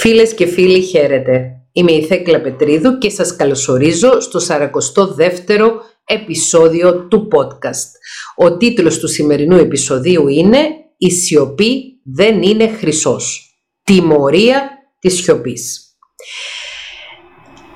Φίλες και φίλοι χαίρετε. Είμαι η Θέκλα Πετρίδου και σας καλωσορίζω στο 42ο επεισόδιο του podcast. Ο τίτλος του σημερινού επεισοδίου είναι «Η σιωπή δεν είναι χρυσός. Τιμωρία της σιωπής».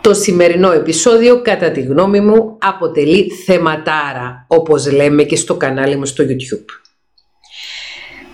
Το σημερινό επεισόδιο, κατά τη γνώμη μου, αποτελεί θεματάρα, όπως λέμε και στο κανάλι μου στο YouTube.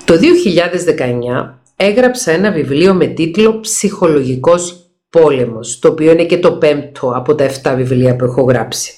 Το 2019 έγραψα ένα βιβλίο με τίτλο «Ψυχολογικός πόλεμος», το οποίο είναι και το πέμπτο από τα 7 βιβλία που έχω γράψει.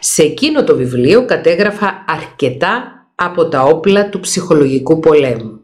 Σε εκείνο το βιβλίο κατέγραφα αρκετά από τα όπλα του ψυχολογικού πολέμου.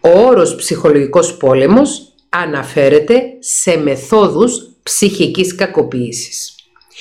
Ο όρος ψυχολογικός πόλεμος αναφέρεται σε μεθόδους ψυχικής κακοποίησης.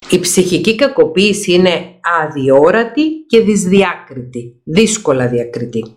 Η ψυχική κακοποίηση είναι αδιόρατη και δυσδιάκριτη, δύσκολα διακριτή.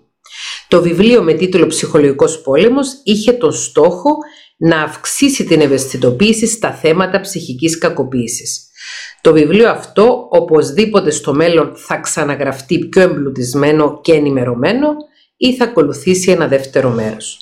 Το βιβλίο με τίτλο «Ψυχολογικός πόλεμος» είχε τον στόχο να αυξήσει την ευαισθητοποίηση στα θέματα ψυχικής κακοποίησης. Το βιβλίο αυτό οπωσδήποτε στο μέλλον θα ξαναγραφτεί πιο εμπλουτισμένο και ενημερωμένο ή θα ακολουθήσει ένα δεύτερο μέρος.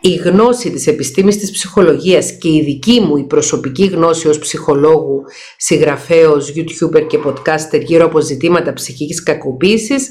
Η γνώση της επιστήμης της ψυχολογίας και η δική μου η προσωπική γνώση ως ψυχολόγου, συγγραφέως, youtuber και podcaster γύρω από ζητήματα ψυχικής κακοποίησης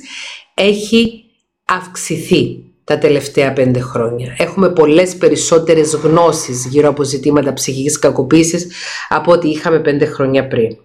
έχει αυξηθεί τα τελευταία πέντε χρόνια. Έχουμε πολλές περισσότερες γνώσεις γύρω από ζητήματα ψυχικής κακοποίησης από ό,τι είχαμε πέντε χρόνια πριν.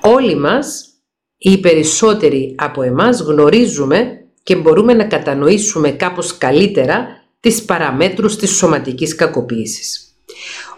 Όλοι μας, οι περισσότεροι από εμάς γνωρίζουμε και μπορούμε να κατανοήσουμε κάπως καλύτερα τις παραμέτρους της σωματικής κακοποίησης.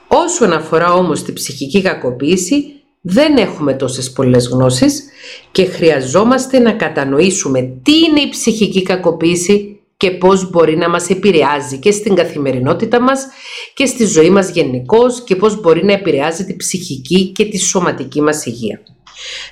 Όσον αφορά όμως τη ψυχική κακοποίηση, δεν έχουμε τόσες πολλές γνώσεις και χρειαζόμαστε να κατανοήσουμε τι είναι η ψυχική κακοποίηση και πώς μπορεί να μας επηρεάζει και στην καθημερινότητα μας και στη ζωή μας γενικώς και πώς μπορεί να επηρεάζει τη ψυχική και τη σωματική μας υγεία.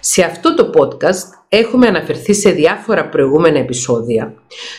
Σε αυτό το podcast έχουμε αναφερθεί σε διάφορα προηγούμενα επεισόδια,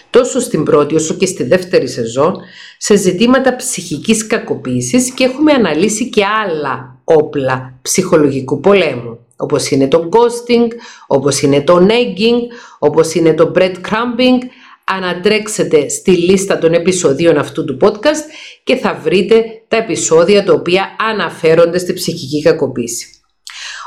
τόσο στην πρώτη όσο και στη δεύτερη σεζόν, σε ζητήματα ψυχικής κακοποίησης και έχουμε αναλύσει και άλλα όπλα ψυχολογικού πολέμου, όπως είναι το ghosting, όπως είναι το nagging, όπως είναι το breadcrumbing, ανατρέξετε στη λίστα των επεισοδίων αυτού του podcast και θα βρείτε τα επεισόδια τα οποία αναφέρονται στη ψυχική κακοποίηση.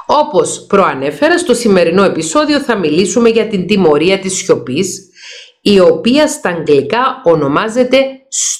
Όπως προανέφερα, στο σημερινό επεισόδιο θα μιλήσουμε για την τιμωρία της σιωπής, η οποία στα αγγλικά ονομάζεται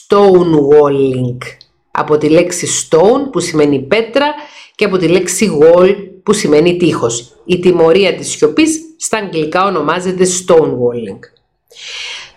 stonewalling. Από τη λέξη stone που σημαίνει πέτρα και από τη λέξη wall που σημαίνει τείχος. Η τιμωρία της σιωπής στα αγγλικά ονομάζεται stonewalling.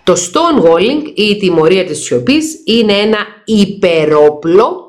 Το stonewalling ή η τιμωρία της σιωπής είναι ένα υπερόπλο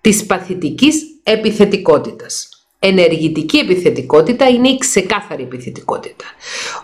της παθητικής επιθετικότητας. Ενεργητική επιθετικότητα είναι η ξεκάθαρη επιθετικότητα.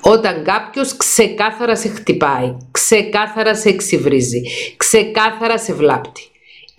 Όταν κάποιος ξεκάθαρα σε χτυπάει, ξεκάθαρα σε εξυβρίζει, ξεκάθαρα σε βλάπτει.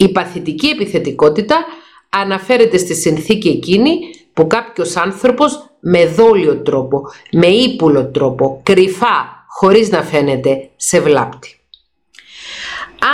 Η παθητική επιθετικότητα αναφέρεται στη συνθήκη εκείνη που κάποιος άνθρωπος με δόλιο τρόπο, με ύπουλο τρόπο, κρυφά, χωρίς να φαίνεται, σε βλάπτει.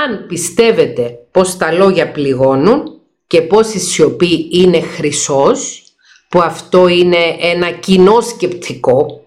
Αν πιστεύετε πως τα λόγια πληγώνουν και πως η σιωπή είναι χρυσός, που αυτό είναι ένα κοινό σκεπτικό.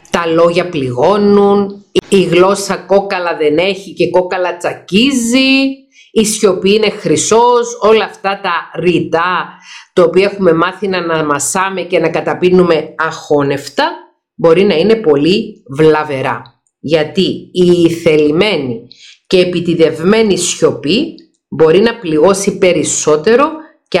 Τα λόγια πληγώνουν, η γλώσσα κόκαλα δεν έχει και κόκαλα τσακίζει, η σιωπή είναι χρυσός, όλα αυτά τα ρητά, τα οποία έχουμε μάθει να αναμασάμε και να καταπίνουμε αχώνευτα, μπορεί να είναι πολύ βλαβερά. Γιατί η θελημένη και επιτιδευμένη σιωπή μπορεί να πληγώσει περισσότερο και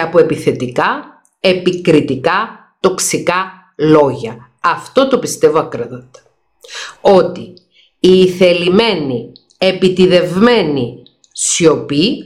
από επιθετικά επικριτικά, τοξικά λόγια. Αυτό το πιστεύω ακραδότα. Ότι η θελημένη, επιτιδευμένη σιωπή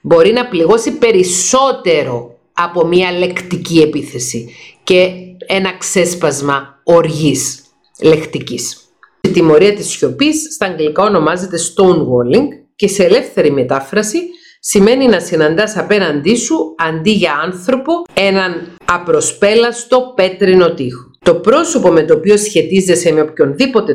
μπορεί να πληγώσει περισσότερο από μια λεκτική επίθεση και ένα ξέσπασμα οργής λεκτικής. Η τιμωρία της σιωπής στα αγγλικά ονομάζεται stonewalling και σε ελεύθερη μετάφραση σημαίνει να συναντάς απέναντί σου αντί για άνθρωπο έναν απροσπέλαστο πέτρινο τείχο. Το πρόσωπο με το οποίο σχετίζεσαι με οποιονδήποτε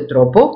τρόπο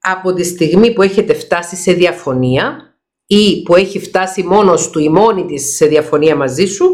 από τη στιγμή που έχετε φτάσει σε διαφωνία ή που έχει φτάσει μόνος του ή μόνη της σε διαφωνία μαζί σου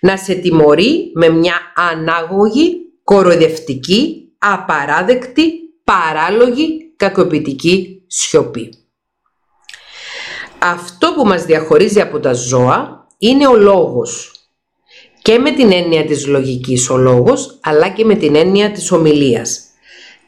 να σε τιμωρεί με μια ανάγωγη, κοροϊδευτική, απαράδεκτη, παράλογη, κακοποιητική σιωπή. Αυτό που μας διαχωρίζει από τα ζώα είναι ο λόγος. Και με την έννοια της λογικής ο λόγος, αλλά και με την έννοια της ομιλίας.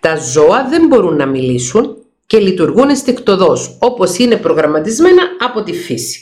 Τα ζώα δεν μπορούν να μιλήσουν και λειτουργούν αισθηκτοδός, όπως είναι προγραμματισμένα από τη φύση.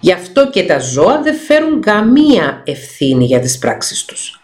Γι' αυτό και τα ζώα δεν φέρουν καμία ευθύνη για τις πράξεις τους.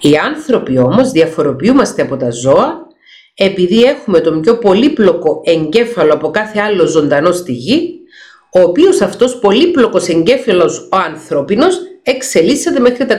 Οι άνθρωποι όμως διαφοροποιούμαστε από τα ζώα επειδή έχουμε τον πιο πολύπλοκο εγκέφαλο από κάθε άλλο ζωντανό στη γη, ο οποίος αυτός πολύπλοκος εγκέφαλος ο ανθρώπινος εξελίσσεται μέχρι τα 26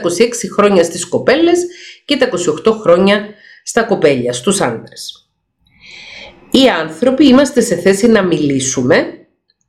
χρόνια στις κοπέλες και τα 28 χρόνια στα κοπέλια, στους άντρες. Οι άνθρωποι είμαστε σε θέση να μιλήσουμε,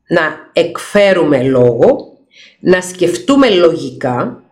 να εκφέρουμε λόγο, να σκεφτούμε λογικά,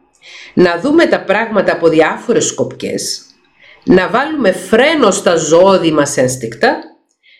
να δούμε τα πράγματα από διάφορες σκοπιές, να βάλουμε φρένο στα ζώδη μας ένστικτα,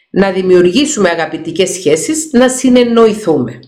να δημιουργήσουμε αγαπητικές σχέσεις, να συνεννοηθούμε.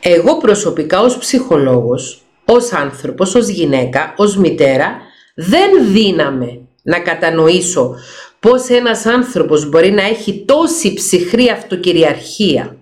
Εγώ προσωπικά ως ψυχολόγος, ως άνθρωπος, ως γυναίκα, ως μητέρα, δεν δύναμε να κατανοήσω πώς ένας άνθρωπος μπορεί να έχει τόση ψυχρή αυτοκυριαρχία,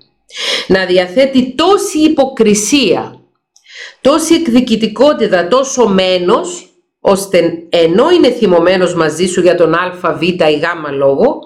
να διαθέτει τόση υποκρισία, τόση εκδικητικότητα, τόσο μένος, ώστε ενώ είναι θυμωμένος μαζί σου για τον α, β ή γ λόγο,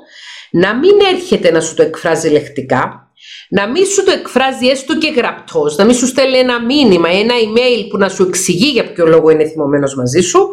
να μην έρχεται να σου το εκφράζει λεκτικά, να μην σου το εκφράζει έστω και γραπτός, να μην σου στέλνει ένα μήνυμα ή ένα email που να σου εξηγεί για ποιο λόγο είναι θυμωμένος μαζί σου,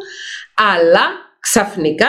αλλά ξαφνικά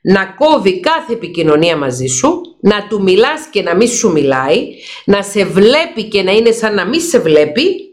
να κόβει κάθε επικοινωνία μαζί σου, να του μιλάς και να μην σου μιλάει, να σε βλέπει και να είναι σαν να μην σε βλέπει,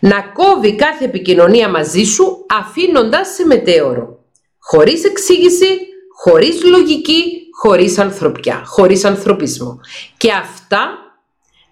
να κόβει κάθε επικοινωνία μαζί σου αφήνοντας σε μετέωρο. Χωρίς εξήγηση, χωρίς λογική, χωρίς ανθρωπιά, χωρίς ανθρωπισμό. Και αυτά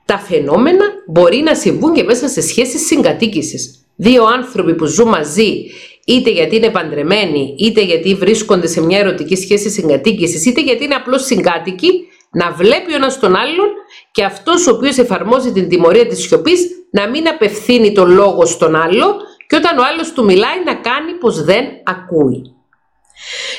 τα φαινόμενα μπορεί να συμβούν και μέσα σε σχέσεις συγκατοίκησης. Δύο άνθρωποι που ζουν μαζί είτε γιατί είναι παντρεμένοι, είτε γιατί βρίσκονται σε μια ερωτική σχέση συγκατοίκησης, είτε γιατί είναι απλώς συγκάτοικοι, να βλέπει ο ένας τον άλλον και αυτός ο οποίος εφαρμόζει την τιμωρία της σιωπής να μην απευθύνει το λόγο στον άλλο και όταν ο άλλος του μιλάει να κάνει πως δεν ακούει.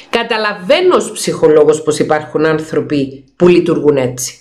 Καταλαβαίνω ως ψυχολόγος πως υπάρχουν άνθρωποι που λειτουργούν έτσι.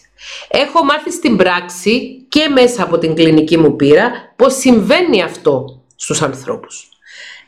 Έχω μάθει στην πράξη και μέσα από την κλινική μου πείρα πως συμβαίνει αυτό στους ανθρώπους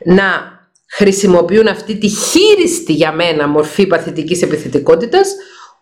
να χρησιμοποιούν αυτή τη χείριστη για μένα μορφή παθητικής επιθετικότητας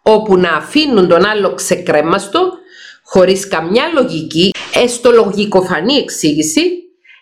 όπου να αφήνουν τον άλλο ξεκρέμαστο χωρίς καμιά λογική, έστω λογικοφανή εξήγηση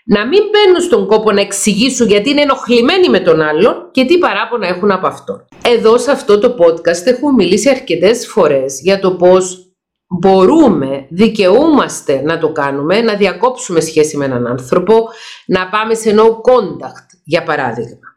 να μην μπαίνουν στον κόπο να εξηγήσουν γιατί είναι ενοχλημένοι με τον άλλον και τι παράπονα έχουν από αυτό. Εδώ σε αυτό το podcast έχουμε μιλήσει αρκετές φορές για το πώς μπορούμε, δικαιούμαστε να το κάνουμε, να διακόψουμε σχέση με έναν άνθρωπο, να πάμε σε no contact, για παράδειγμα.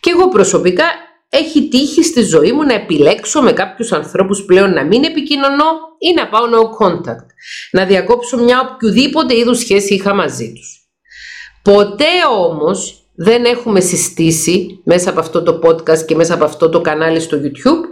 Και εγώ προσωπικά έχει τύχει στη ζωή μου να επιλέξω με κάποιους ανθρώπους πλέον να μην επικοινωνώ ή να πάω no contact, να διακόψω μια οποιοδήποτε είδους σχέση είχα μαζί τους. Ποτέ όμως δεν έχουμε συστήσει μέσα από αυτό το podcast και μέσα από αυτό το κανάλι στο YouTube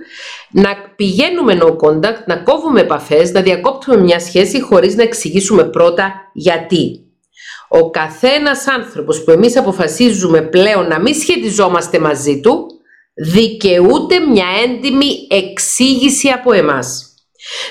να πηγαίνουμε no contact, να κόβουμε επαφές, να διακόπτουμε μια σχέση χωρίς να εξηγήσουμε πρώτα γιατί. Ο καθένας άνθρωπος που εμείς αποφασίζουμε πλέον να μην σχετιζόμαστε μαζί του δικαιούται μια έντιμη εξήγηση από εμάς.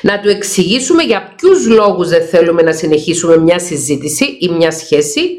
Να του εξηγήσουμε για ποιους λόγους δεν θέλουμε να συνεχίσουμε μια συζήτηση ή μια σχέση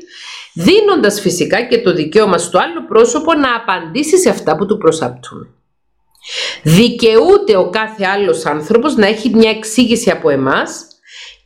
δίνοντας φυσικά και το δικαίωμα στο άλλο πρόσωπο να απαντήσει σε αυτά που του προσάπτουν. Δικαιούται ο κάθε άλλος άνθρωπος να έχει μια εξήγηση από εμάς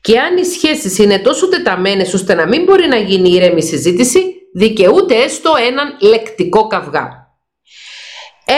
και αν οι σχέσεις είναι τόσο τεταμένες ώστε να μην μπορεί να γίνει ήρεμη συζήτηση, δικαιούται έστω έναν λεκτικό καυγά.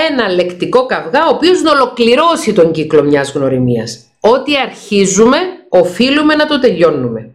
Ένα λεκτικό καυγά ο οποίος να ολοκληρώσει τον κύκλο μιας γνωριμίας. Ό,τι αρχίζουμε οφείλουμε να το τελειώνουμε.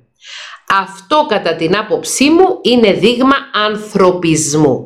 Αυτό κατά την άποψή μου είναι δείγμα ανθρωπισμού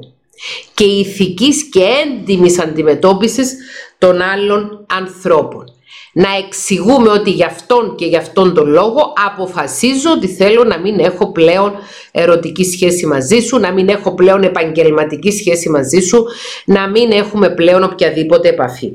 και ηθικής και έντιμης αντιμετώπισης των άλλων ανθρώπων. Να εξηγούμε ότι γι' αυτόν και γι' αυτόν τον λόγο αποφασίζω ότι θέλω να μην έχω πλέον ερωτική σχέση μαζί σου, να μην έχω πλέον επαγγελματική σχέση μαζί σου, να μην έχουμε πλέον οποιαδήποτε επαφή.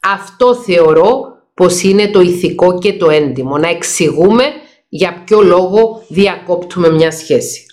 Αυτό θεωρώ πως είναι το ηθικό και το έντιμο, να εξηγούμε για ποιο λόγο διακόπτουμε μια σχέση.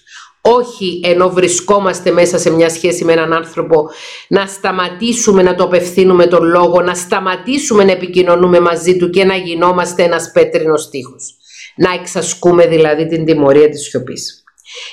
Όχι ενώ βρισκόμαστε μέσα σε μια σχέση με έναν άνθρωπο να σταματήσουμε να το απευθύνουμε τον λόγο, να σταματήσουμε να επικοινωνούμε μαζί του και να γινόμαστε ένας πέτρινος τείχος. να εξασκούμε δηλαδή την τιμωρία της σιωπής.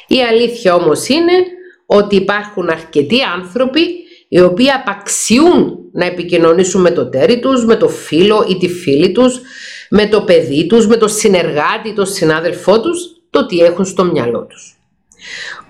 Η αλήθεια όμως είναι ότι υπάρχουν αρκετοί άνθρωποι οι οποίοι απαξιούν να επικοινωνήσουν με το τέρι τους, με το φίλο ή τη φίλη τους, με το παιδί τους, με το συνεργάτη, το συνάδελφό τους, το τι έχουν στο μυαλό τους.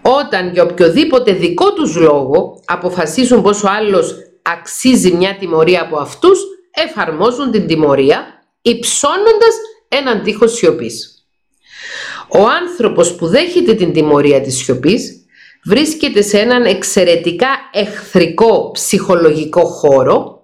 Όταν για οποιοδήποτε δικό τους λόγο αποφασίσουν πως ο άλλος αξίζει μια τιμωρία από αυτούς, εφαρμόζουν την τιμωρία υψώνοντας έναν τείχος σιωπής. Ο άνθρωπος που δέχεται την τιμωρία της σιωπής βρίσκεται σε έναν εξαιρετικά εχθρικό ψυχολογικό χώρο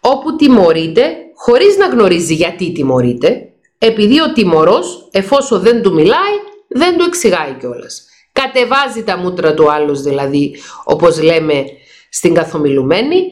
όπου τιμωρείται χωρίς να γνωρίζει γιατί τιμωρείται επειδή ο τιμωρός εφόσον δεν του μιλάει δεν του εξηγάει κιόλας. Κατεβάζει τα μούτρα του άλλος δηλαδή όπως λέμε στην καθομιλουμένη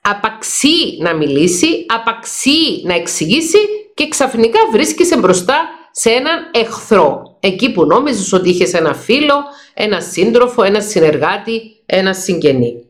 απαξεί να μιλήσει, απαξεί να εξηγήσει και ξαφνικά βρίσκεσαι μπροστά σε έναν εχθρό. Εκεί που νόμιζες ότι είχες ένα φίλο, ένα σύντροφο, ένα συνεργάτη, ένα συγγενή.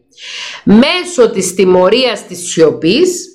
Μέσω της τιμωρίας της σιωπής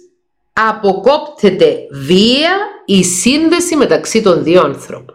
αποκόπτεται βία η σύνδεση μεταξύ των δύο ανθρώπων.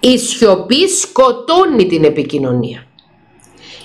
Η σιωπή σκοτώνει την επικοινωνία.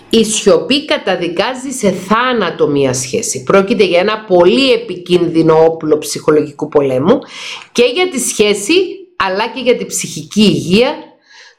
Η σιωπή καταδικάζει σε θάνατο μία σχέση. Πρόκειται για ένα πολύ επικίνδυνο όπλο ψυχολογικού πολέμου και για τη σχέση αλλά και για την ψυχική υγεία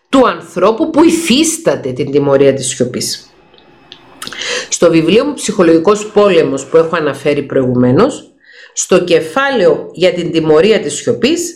του ανθρώπου που υφίσταται την τιμωρία της σιωπής. Στο βιβλίο μου «Ψυχολογικός πόλεμος» που έχω αναφέρει προηγουμένως, στο κεφάλαιο για την τιμωρία της σιωπής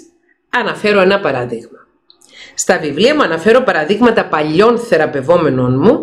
αναφέρω ένα παράδειγμα. Στα βιβλία μου αναφέρω παραδείγματα παλιών θεραπευόμενων μου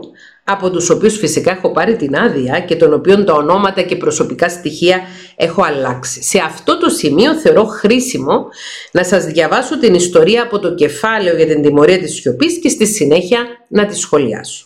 από τους οποίους φυσικά έχω πάρει την άδεια και των οποίων τα ονόματα και προσωπικά στοιχεία έχω αλλάξει. Σε αυτό το σημείο θεωρώ χρήσιμο να σας διαβάσω την ιστορία από το κεφάλαιο για την τιμωρία της σιωπής και στη συνέχεια να τη σχολιάσω.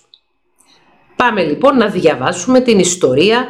Πάμε λοιπόν να διαβάσουμε την ιστορία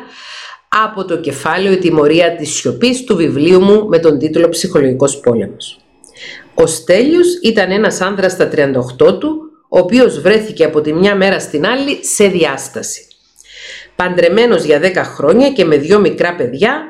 από το κεφάλαιο «Η τιμωρία της σιωπής» του βιβλίου μου με τον τίτλο «Ψυχολογικός πόλεμος». Ο Στέλιος ήταν ένας άνδρας στα 38 του ο οποίος βρέθηκε από τη μια μέρα στην άλλη σε διάσταση. Παντρεμένος για 10 χρόνια και με δυο μικρά παιδιά,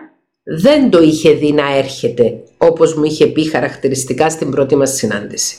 δεν το είχε δει να έρχεται, όπως μου είχε πει χαρακτηριστικά στην πρώτη μας συνάντηση.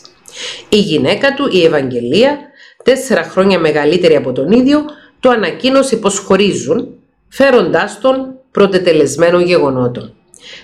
Η γυναίκα του, η Ευαγγελία, τέσσερα χρόνια μεγαλύτερη από τον ίδιο, το ανακοίνωσε πως χωρίζουν, φέροντάς τον πρωτετελεσμένο γεγονότων.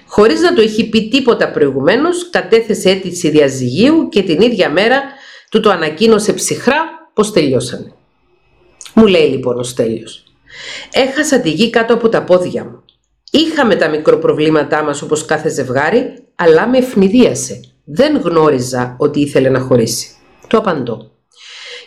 Χωρίς να το έχει πει τίποτα προηγουμένως, κατέθεσε αίτηση διαζυγίου και την ίδια μέρα του το ανακοίνωσε ψυχρά πως τελειώσανε. Μου λέει λοιπόν ο Στέλιος. Έχασα τη γη κάτω από τα πόδια μου. Είχαμε τα μικροπροβλήματά μας όπως κάθε ζευγάρι, αλλά με ευνηδίασε. Δεν γνώριζα ότι ήθελε να χωρίσει. Το απαντώ.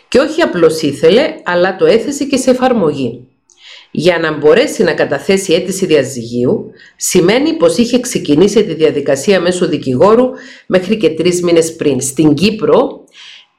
Και όχι απλώς ήθελε, αλλά το έθεσε και σε εφαρμογή. Για να μπορέσει να καταθέσει αίτηση διαζυγίου, σημαίνει πως είχε ξεκινήσει τη διαδικασία μέσω δικηγόρου μέχρι και τρεις μήνες πριν. Στην Κύπρο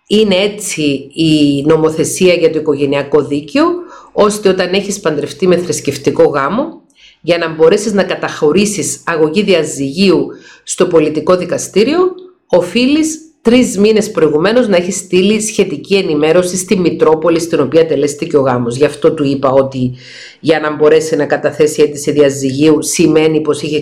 είναι έτσι η νομοθεσία για το οικογενειακό δίκαιο, ώστε όταν έχεις παντρευτεί με θρησκευτικό γάμο, για να μπορέσεις να καταχωρήσεις αγωγή διαζυγίου στο πολιτικό δικαστήριο, οφείλεις τρεις μήνες προηγουμένως να έχεις στείλει σχετική ενημέρωση στη Μητρόπολη στην οποία τελέστηκε ο γάμος. Γι' αυτό του είπα ότι για να μπορέσει να καταθέσει αίτηση διαζυγίου σημαίνει πως είχε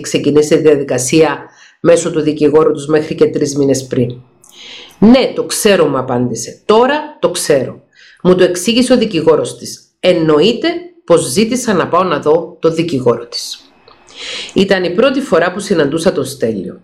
ξεκινήσει τη διαδικασία μέσω του δικηγόρου τους μέχρι και τρεις μήνες πριν. Ναι, το ξέρω, μου απάντησε. Τώρα το ξέρω. Μου το εξήγησε ο δικηγόρος της. Εννοείται πως ζήτησα να πάω να δω το δικηγόρο της. Ήταν η πρώτη φορά που συναντούσα τον Στέλιο.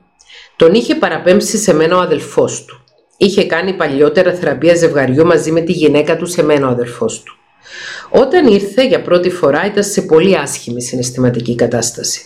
Τον είχε παραπέμψει σε μένα ο αδελφός του. Είχε κάνει παλιότερα θεραπεία ζευγαριού μαζί με τη γυναίκα του σε μένα ο αδελφός του. Όταν ήρθε για πρώτη φορά ήταν σε πολύ άσχημη συναισθηματική κατάσταση.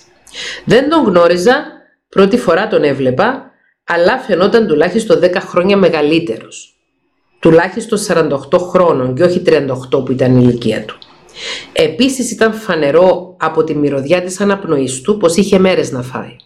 Δεν τον γνώριζα, πρώτη φορά τον έβλεπα αλλά φαινόταν τουλάχιστον 10 χρόνια μεγαλύτερος. Τουλάχιστον 48 χρόνων και όχι 38 που ήταν η ηλικία του. Επίσης ήταν φανερό από τη μυρωδιά της αναπνοής του πως είχε μέρες να φάει.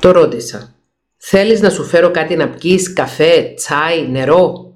Το ρώτησα. Θέλεις να σου φέρω κάτι να πιείς, καφέ, τσάι, νερό;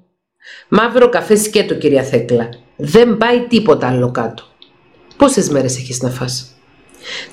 Μαύρο καφέ σκέτο κυρία Θέκλα. Δεν πάει τίποτα άλλο κάτω. Πόσες μέρες έχεις να φας;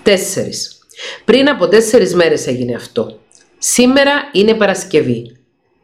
Τέσσερις. Πριν από τέσσερις μέρες έγινε αυτό. Σήμερα είναι Παρασκευή.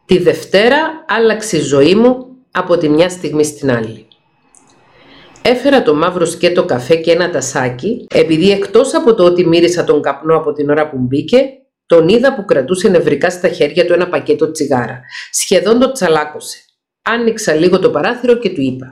Τη Δευτέρα άλλαξε η ζωή μου από τη μια στιγμή στην άλλη. Έφερα το μαύρο σκέτο καφέ και ένα τασάκι, επειδή εκτός από το ότι μύρισα τον καπνό από την ώρα που μπήκε, τον είδα που κρατούσε νευρικά στα χέρια του ένα πακέτο τσιγάρα. Σχεδόν το τσαλάκωσε. Άνοιξα λίγο το παράθυρο και του είπα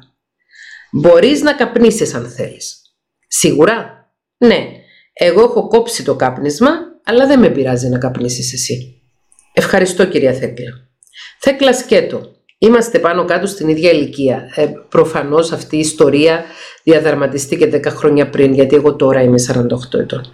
«Μπορείς να καπνίσεις αν θέλεις». «Σίγουρα» «Ναι, εγώ έχω κόψει το κάπνισμα, αλλά δεν με πειράζει να καπνίσεις εσύ». «Ευχαριστώ κυρία Θέκλα». «Θέκλα σκέτο. Είμαστε πάνω κάτω στην ίδια ηλικία. Ε, προφανώς αυτή η ιστορία διαδραματίστηκε 10 χρόνια πριν, γιατί εγώ τώρα είμαι 48 ετών.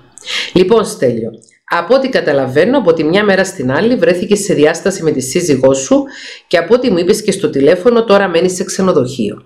Λοιπόν, Στέλιο, από ό,τι καταλαβαίνω, από τη μια μέρα στην άλλη βρέθηκε σε διάσταση με τη σύζυγό σου και από ό,τι μου είπες και στο τηλέφωνο τώρα μένει σε ξενοδοχείο.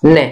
Ναι,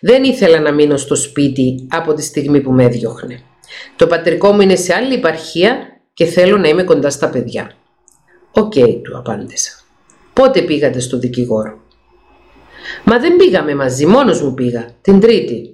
δεν ήθελα να μείνω στο σπίτι από τη στιγμή που με έδιωχνε. Το πατρικό μου είναι σε άλλη επαρχία και θέλω να είμαι κοντά στα παιδιά. OK, okay, του απάντησα. Πότε πήγατε στο δικηγόρο; Μα δεν πήγαμε μαζί, μόνος μου πήγα, την Τρίτη.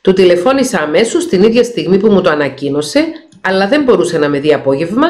Του τηλεφώνησα αμέσως την ίδια στιγμή που μου το ανακοίνωσε, αλλά δεν μπορούσε να με δει απόγευμα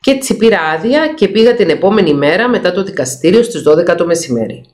και έτσι πήρα άδεια και πήγα την επόμενη μέρα μετά το δικαστήριο στις 12 το μεσημέρι.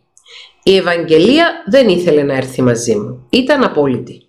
Η Ευαγγελία δεν ήθελε να έρθει μαζί μου. Ήταν απόλυτη.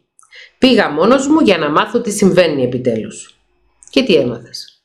Πήγα μόνος μου για να μάθω τι συμβαίνει επιτέλους. Και τι έμαθες.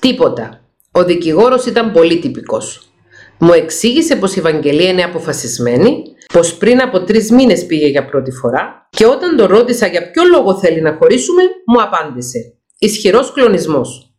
Τίποτα. Ο δικηγόρος ήταν πολύ τυπικός. Μου εξήγησε πως η Ευαγγελία είναι αποφασισμένη, πως πριν από τρεις μήνες πήγε για πρώτη φορά και όταν τον ρώτησα για ποιο λόγο θέλει να χωρίσουμε, μου απάντησε «Ισχυρός κλονισμός».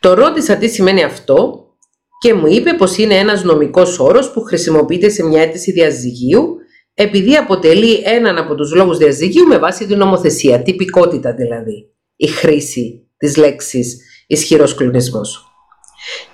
Το ρώτησα τι σημαίνει αυτό και μου είπε πως είναι ένας νομικός όρος που χρησιμοποιείται σε μια αίτηση διαζυγίου επειδή αποτελεί έναν από τους λόγους διαζυγίου με βάση την νομοθεσία, τυπικότητα δηλαδή, η χρήση της λέξης ισχυρός κλονισμός.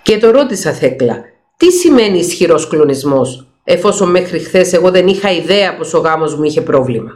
Και το ρώτησα Θέκλα, τι σημαίνει ισχυρός κλονισμός, εφόσον μέχρι χθες εγώ δεν είχα ιδέα πως ο γάμος μου είχε πρόβλημα.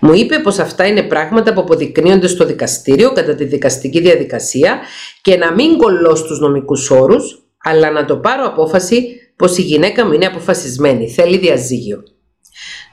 Μου είπε πως αυτά είναι πράγματα που αποδεικνύονται στο δικαστήριο κατά τη δικαστική διαδικασία και να μην κολλώ στους νομικούς όρους, αλλά να το πάρω απόφαση πως η γυναίκα μου είναι αποφασισμένη, θέλει διαζύγιο.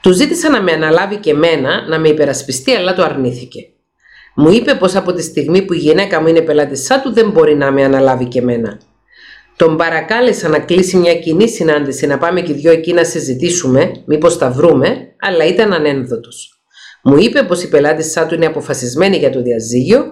Του ζήτησα να με αναλάβει και μένα να με υπερασπιστεί, αλλά το αρνήθηκε. Μου είπε πως από τη στιγμή που η γυναίκα μου είναι πελάτησά του δεν μπορεί να με αναλάβει και μένα. Τον παρακάλεσα να κλείσει μια κοινή συνάντηση να πάμε και δυο εκεί να συζητήσουμε, μήπως τα βρούμε, αλλά ήταν ανένδοτος. Μου είπε πως η πελάτησά του είναι αποφασισμένη για το διαζύγιο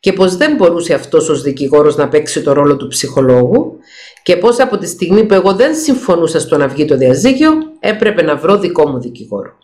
και πως δεν μπορούσε αυτός ως δικηγόρος να παίξει το ρόλο του ψυχολόγου και πως από τη στιγμή που εγώ δεν συμφωνούσα στο να βγει το διαζύγιο έπρεπε να βρω δικό μου δικηγόρο.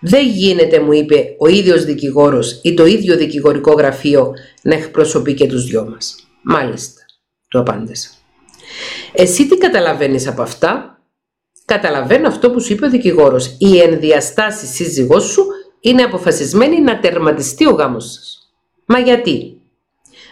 Δεν γίνεται, μου είπε, ο ίδιος δικηγόρος ή το ίδιο δικηγορικό γραφείο να εκπροσωπεί και τους δυο μας. Μάλιστα, του απάντησα. Εσύ τι καταλαβαίνεις από αυτά; Καταλαβαίνω αυτό που σου είπε ο δικηγόρος. Η ενδιαστάση σύζυγός σου είναι αποφασισμένη να τερματιστεί ο γάμος σας. Μα γιατί;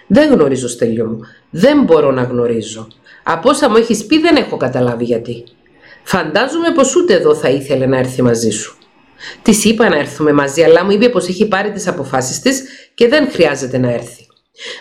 Δεν γνωρίζω στέλιο μου. Δεν μπορώ να γνωρίζω. Από όσα μου έχεις πει δεν έχω καταλάβει γιατί. Φαντάζομαι πως ούτε εδώ θα ήθελε να έρθει μαζί σου. Της είπα να έρθουμε μαζί, αλλά μου είπε πως έχει πάρει τις αποφάσεις της και δεν χρειάζεται να έρθει.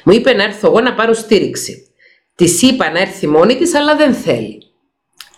Μου είπε να έρθω εγώ να πάρω στήριξη. Της είπα να έρθει μόνη της αλλά δεν θέλει.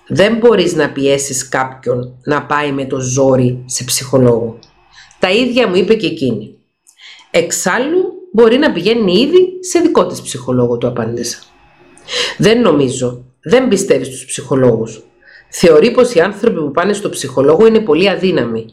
Δεν μπορείς να πιέσεις κάποιον να πάει με το ζόρι σε ψυχολόγο. Τα ίδια μου είπε και εκείνη. Εξάλλου μπορεί να πηγαίνει ήδη σε δικό της ψυχολόγο, του απάντησα. Δεν νομίζω, δεν πιστεύει στους ψυχολόγους. Θεωρεί πως οι άνθρωποι που πάνε στο ψυχολόγο είναι πολύ αδύναμοι.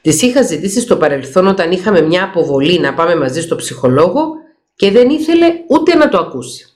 Της είχα ζητήσει στο παρελθόν όταν είχαμε μια αποβολή να πάμε μαζί στο ψυχολόγο και δεν ήθελε ούτε να το ακούσει.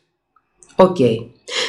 OK. Okay.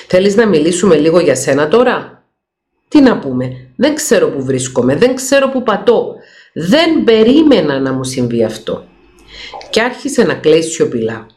Θέλεις να μιλήσουμε λίγο για σένα τώρα; Τι να πούμε; Δεν ξέρω που βρίσκομαι. Δεν ξέρω που πατώ. Δεν περίμενα να μου συμβεί αυτό. Και άρχισε να κλαίει σιωπηλά.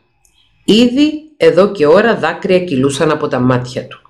Ήδη εδώ και ώρα δάκρυα κυλούσαν από τα μάτια του.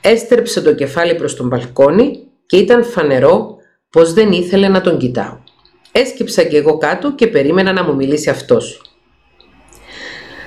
Έστρεψε το κεφάλι προς τον μπαλκόνι και ήταν φανερό πως δεν ήθελε να τον κοιτάω. Έσκυψα κι εγώ κάτω και περίμενα να μου μιλήσει αυτός.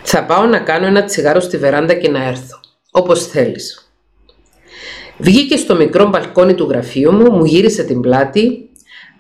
Θα πάω να κάνω ένα τσιγάρο στη βεράντα και να έρθω. Όπως θέλεις. Βγήκε στο μικρό μπαλκόνι του γραφείου μου, μου γύρισε την πλάτη,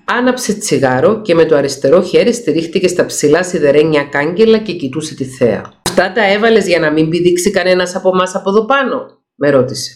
άναψε τσιγάρο και με το αριστερό χέρι στηρίχτηκε στα ψηλά σιδερένια κάγκελα και κοιτούσε τη θέα. «Αυτά τα έβαλες για να μην πηδήξει κανένας από εμάς από εδώ πάνω» με ρώτησε.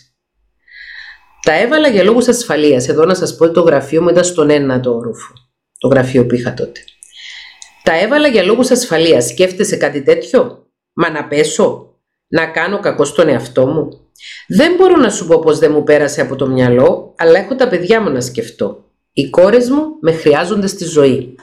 Τα έβαλα για λόγους ασφαλείας. Εδώ να σας πω ότι το γραφείο μου ήταν στον ένατο όροφο. Το γραφείο που είχα τότε. Τα έβαλα για λόγους ασφαλείας. Σκέφτεσαι κάτι τέτοιο; Μα να πέσω, να κάνω κακό στον εαυτό μου; Δεν μπορώ να σου πω πως δεν μου πέρασε από το μυαλό, αλλά έχω τα παιδιά μου να σκεφτώ. Οι κόρες μου με χρειάζονται στη ζωή.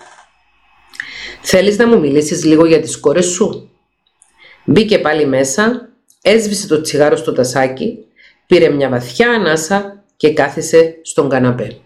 Θέλεις να μου μιλήσεις λίγο για τις κόρες σου; Μπήκε πάλι μέσα, έσβησε το τσιγάρο στο τασάκι, πήρε μια βαθιά ανάσα και κάθισε στον καναπέ.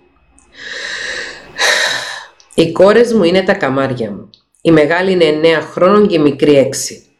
Οι κόρες μου είναι τα καμάρια μου. Η μεγάλη είναι 9 χρόνων και η μικρή 6.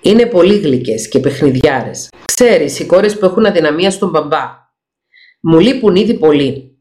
Είναι πολύ γλυκές και παιχνιδιάρες. Ξέρεις, οι κόρες που έχουν αδυναμία στον μπαμπά. Μου λείπουν ήδη πολύ.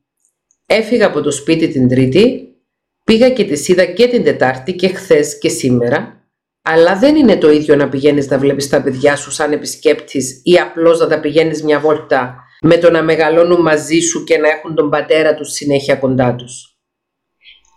Έφυγα από το σπίτι την Τρίτη, πήγα και τη είδα και την Τετάρτη και χθες και σήμερα, αλλά δεν είναι το ίδιο να πηγαίνεις να βλέπεις τα παιδιά σου σαν επισκέπτης ή απλώς να τα πηγαίνεις μια βόλτα με το να μεγαλώνουν μαζί σου και να έχουν τον πατέρα τους συνέχεια κοντά τους.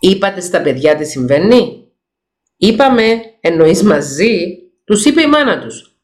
Είπατε στα παιδιά τι συμβαίνει; Είπαμε, εννοείς μαζί, τους είπε η μάνα τους.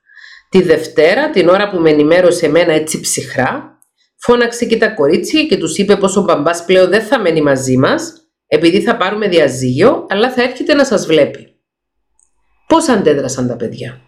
Τη Δευτέρα, την ώρα που με ενημέρωσε εμένα έτσι ψυχρά, φώναξε και τα κορίτσια και τους είπε πως ο μπαμπάς πλέον δεν θα μένει μαζί μας, επειδή θα πάρουμε διαζύγιο, αλλά θα έρχεται να σας βλέπει. Πώς αντέδρασαν τα παιδιά;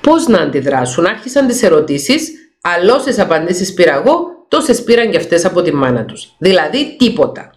Πώς να αντιδράσουν, άρχισαν τις ερωτήσεις, αλλά όσες απαντήσεις πήρα εγώ, τόσες πήραν και αυτές από τη μάνα τους. Δηλαδή τίποτα.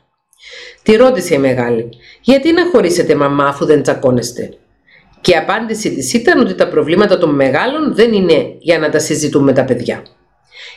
Τη ρώτησε η μεγάλη, γιατί να χωρίσετε μαμά αφού δεν τσακώνεστε; Και η απάντηση της ήταν ότι τα προβλήματα των μεγάλων δεν είναι για να τα συζητούμε τα παιδιά.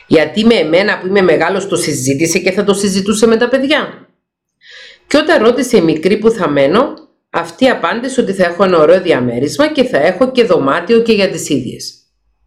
Γιατί με εμένα που είμαι μεγάλος το συζήτησε και θα το συζητούσε με τα παιδιά. Και όταν ρώτησε η μικρή που θα μένω, αυτή απάντησε ότι θα έχω ένα ωραίο διαμέρισμα και θα έχω και δωμάτιο και για τις ίδιες.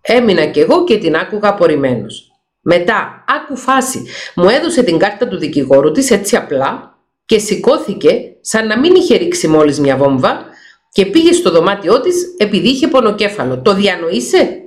Έμεινα κι εγώ και την άκουγα απορριμμένος. Μετά, άκου φάση, μου έδωσε την κάρτα του δικηγόρου της έτσι απλά και σηκώθηκε σαν να μην είχε ρίξει μόλις μια βόμβα και πήγε στο δωμάτιό της επειδή είχε πονοκέφαλο. Το διανοείσαι;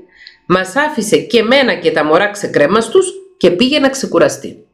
Μας άφησε και μένα και τα μωρά ξεκρέμαστους και πήγε να ξεκουραστεί.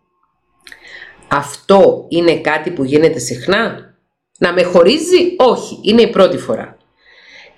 Αυτό είναι κάτι που γίνεται συχνά; Να με χωρίζει, όχι, είναι η πρώτη φορά.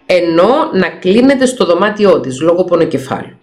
Ενώ να κλείνεται στο δωμάτιό της λόγω πονοκεφάλου.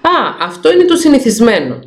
Α, αυτό είναι το συνηθισμένο.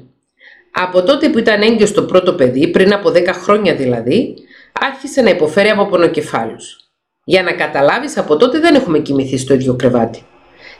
Από τότε που ήταν έγκυος το πρώτο παιδί, πριν από 10 χρόνια δηλαδή, άρχισε να υποφέρει από πονοκεφάλους. Για να καταλάβεις, από τότε δεν έχουμε κοιμηθεί στο ίδιο κρεβάτι.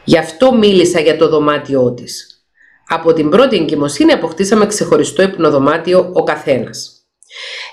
Γι' αυτό μίλησα για το δωμάτιό της. Από την πρώτη εγκυμοσύνη αποκτήσαμε ξεχωριστό υπνοδωμάτιο ο καθένας.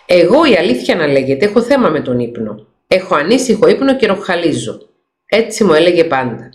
Εγώ η αλήθεια να λέγεται έχω θέμα με τον ύπνο. Έχω ανήσυχο ύπνο και ροχαλίζω. Έτσι μου έλεγε πάντα.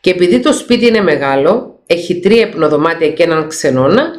Και επειδή το σπίτι είναι μεγάλο, έχει τρία υπνοδωμάτια και έναν ξενώνα,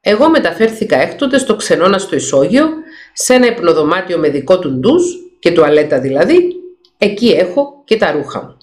εγώ μεταφέρθηκα έκτοτες στο ξενώνα στο ισόγειο, σε ένα υπνοδωμάτιο με δικό του ντους και τουαλέτα δηλαδή, εκεί έχω και τα ρούχα μου.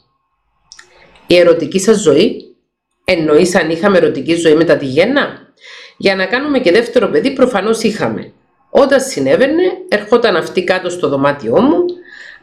Η ερωτική σας ζωή, εννοείς αν είχαμε ερωτική ζωή μετά τη γέννα; Για να κάνουμε και δεύτερο παιδί προφανώς είχαμε. Όταν συνέβαινε, ερχόταν αυτή κάτω στο δωμάτιό μου,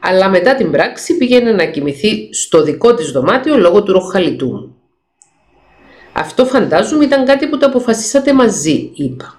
αλλά μετά την πράξη πήγαινε να κοιμηθεί στο δικό της δωμάτιο λόγω του ροχαλιτού μου. Αυτό φαντάζομαι ήταν κάτι που το αποφασίσατε μαζί, είπα.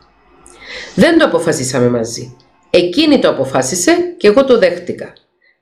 Δεν το αποφασίσαμε μαζί. Εκείνη το αποφάσισε και εγώ το δέχτηκα.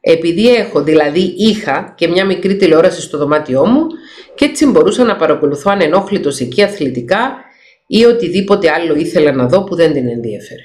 Επειδή έχω, δηλαδή είχα και μια μικρή τηλεόραση στο δωμάτιό μου και έτσι μπορούσα να παρακολουθώ ανενόχλητος εκεί αθλητικά ή οτιδήποτε άλλο ήθελα να δω που δεν την ενδιέφερε.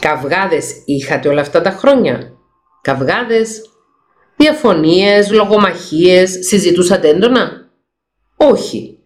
Καυγάδες είχατε όλα αυτά τα χρόνια; Καυγάδες, διαφωνίες, λογομαχίες, συζητούσατε έντονα; Όχι.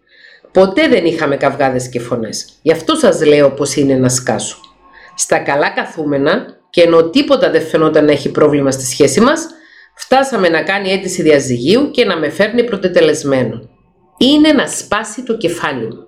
Ποτέ δεν είχαμε καυγάδες και φωνές. Γι' αυτό σας λέω πως είναι να σκάσω. Στα καλά καθούμενα και ενώ τίποτα δεν φαινόταν να έχει πρόβλημα στη σχέση μας, φτάσαμε να κάνει αίτηση διαζυγίου και να με φέρνει πρωτετελεσμένο. Είναι να σπάσει το κεφάλι μου.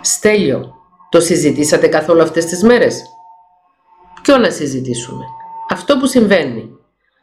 Στέλιο, το συζητήσατε καθόλου αυτές τις μέρες; Ποιο να συζητήσουμε; Αυτό που συμβαίνει.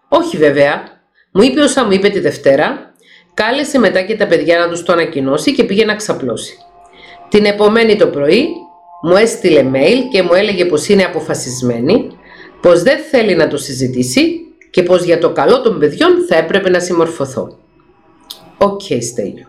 Όχι βέβαια. Μου είπε όσα μου είπε τη Δευτέρα, κάλεσε μετά και τα παιδιά να τους το ανακοινώσει και πήγε να ξαπλώσει. Την επομένη το πρωί μου έστειλε mail και μου έλεγε πως είναι αποφασισμένη, πως δεν θέλει να το συζητήσει και πως για το καλό των παιδιών θα έπρεπε να συμμορφωθώ. OK, okay, Στέλιο.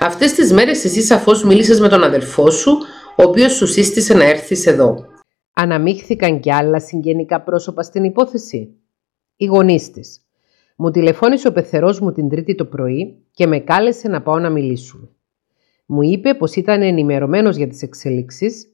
Αυτές τις μέρες εσύ σαφώς μίλησες με τον αδελφό σου, ο οποίος σου σύστησε να έρθεις εδώ. Αναμίχθηκαν κι άλλα συγγενικά πρόσωπα στην υπόθεση; Οι γονείς της. Μου τηλεφώνησε ο πεθερός μου την Τρίτη το πρωί και με κάλεσε να πάω να μιλήσουμε. Μου είπε πως ήταν ενημερωμένος για τις εξελίξεις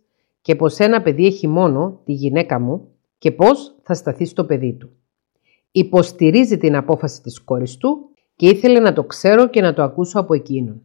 και πως ένα παιδί έχει μόνο τη γυναίκα μου και πως θα σταθεί στο παιδί του. Υποστηρίζει την απόφαση της κόρης του και ήθελε να το ξέρω και να το ακούσω από εκείνον.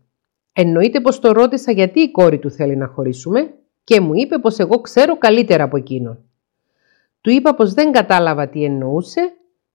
Εννοείται πως το ρώτησα γιατί η κόρη του θέλει να χωρίσουμε και μου είπε πως εγώ ξέρω καλύτερα από εκείνον. Του είπα πως δεν κατάλαβα τι εννοούσε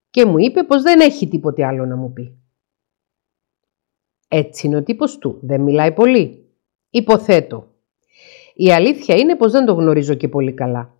και μου είπε πως δεν έχει τίποτε άλλο να μου πει. Έτσι είναι ο τύπος του. Δεν μιλάει πολύ. Υποθέτω. Η αλήθεια είναι πως δεν το γνωρίζω και πολύ καλά.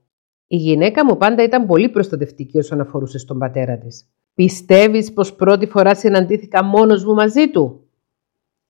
Η γυναίκα μου πάντα ήταν πολύ προστατευτική όσον αφορούσε στον πατέρα της. Πιστεύεις πως πρώτη φορά συναντήθηκα μόνος μου μαζί του;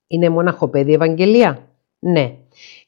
Είναι μοναχό παιδί Ευαγγελία; Ναι.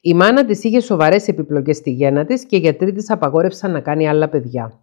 Η μάνα της είχε σοβαρές επιπλοκές στη γέννα της και οι γιατροί της απαγόρευσαν να κάνει άλλα παιδιά.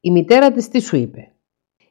Η μητέρα της τι σου είπε;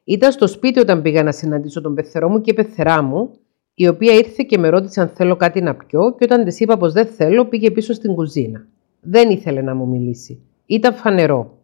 Ήταν στο σπίτι όταν πήγα να συναντήσω τον πεθερό μου και η πεθερά μου, η οποία ήρθε και με ρώτησε αν θέλω κάτι να πιω και όταν της είπα πως δεν θέλω πήγε πίσω στην κουζίνα. Δεν ήθελε να μου μιλήσει. Ήταν φανερό.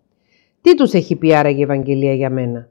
Τι τους έχει πει άραγε η Ευαγγελία για μένα;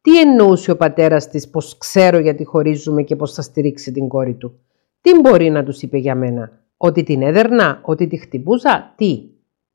Τι εννοούσε ο πατέρας της πως ξέρω γιατί χωρίζουμε και πως θα στηρίξει την κόρη του; Τι μπορεί να τους είπε για μένα; Ότι την έδερνα, ότι τη χτυπούσα, τι;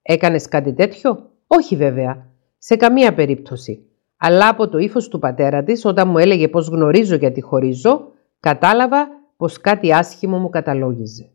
Έκανες κάτι τέτοιο; Όχι βέβαια. Σε καμία περίπτωση. Αλλά από το ύφος του πατέρα της όταν μου έλεγε πως γνωρίζω γιατί χωρίζω, κατάλαβα πως κάτι άσχημο μου καταλόγιζε.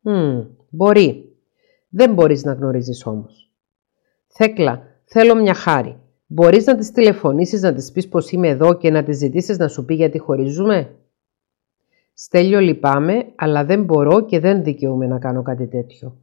Μμ, μπορεί. Δεν μπορείς να γνωρίζεις όμως. Θέκλα, θέλω μια χάρη. Μπορείς να της τηλεφωνήσεις να της πεις πως είμαι εδώ και να της ζητήσεις να σου πει γιατί χωρίζουμε; Στέλιο λυπάμαι, αλλά δεν μπορώ και δεν δικαιούμαι να κάνω κάτι τέτοιο.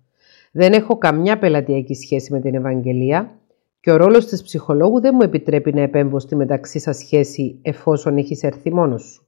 Δεν έχω καμιά πελατειακή σχέση με την Ευαγγελία και ο ρόλος της ψυχολόγου δεν μου επιτρέπει να επέμβω στη μεταξύ σας σχέση εφόσον έχεις έρθει μόνος σου.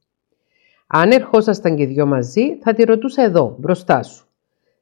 Αν ερχόσασταν και δυο μαζί, θα τη ρωτούσα εδώ, μπροστά σου.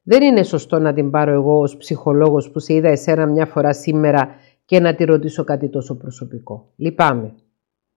Δεν είναι σωστό να την πάρω εγώ ως ψυχολόγος που σε είδα εσένα μια φορά σήμερα και να τη ρωτήσω κάτι τόσο προσωπικό. Λυπάμαι.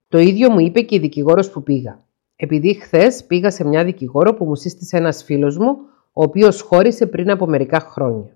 Το ίδιο μου είπε και η δικηγόρος που πήγα. Επειδή χθες πήγα σε μια δικηγόρο που μου σύστησε ένας φίλος μου, ο οποίος χώρισε πριν από μερικά χρόνια.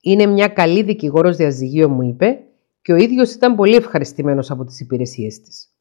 Είναι μια καλή δικηγόρος διαζυγίου, μου είπε, και ο ίδιος ήταν πολύ ευχαριστημένος από τις υπηρεσίες της.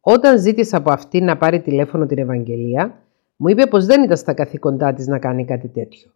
Όταν ζήτησα από αυτή να πάρει τηλέφωνο την Ευαγγελία, μου είπε πως δεν ήταν στα καθήκοντά της να κάνει κάτι τέτοιο.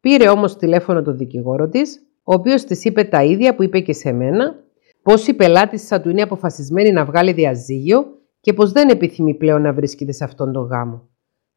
Πήρε όμως τηλέφωνο τον δικηγόρο της, ο οποίος της είπε τα ίδια που είπε και σε μένα, πως η πελάτησα του είναι αποφασισμένη να βγάλει διαζύγιο και πως δεν επιθυμεί πλέον να βρίσκεται σε αυτόν τον γάμο.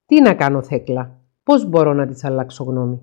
Τι να κάνω Θέκλα, πώς μπορώ να της αλλάξω γνώμη;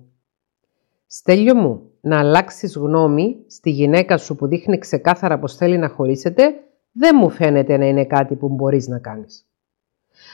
Στέλιο μου, να αλλάξεις γνώμη στη γυναίκα σου που δείχνει ξεκάθαρα πως θέλει να χωρίσετε, δεν μου φαίνεται να είναι κάτι που μπορείς να κάνεις.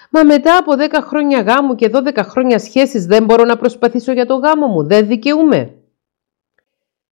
Μα μετά από 10 χρόνια γάμου και 12 χρόνια σχέσης δεν μπορώ να προσπαθήσω για το γάμο μου, δεν δικαιούμαι.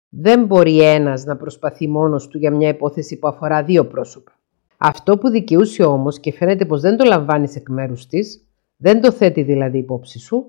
Δεν μπορεί ένας να προσπαθεί μόνος του για μια υπόθεση που αφορά δύο πρόσωπα. Αυτό που δικαιούσε όμως και φαίνεται πως δεν το λαμβάνεις εκ μέρους της, δεν το θέτει δηλαδή υπόψη σου,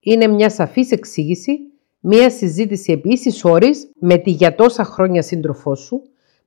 είναι μια σαφής εξήγηση, μια συζήτηση επί ίσης όρης με τη για τόσα χρόνια σύντροφός σου,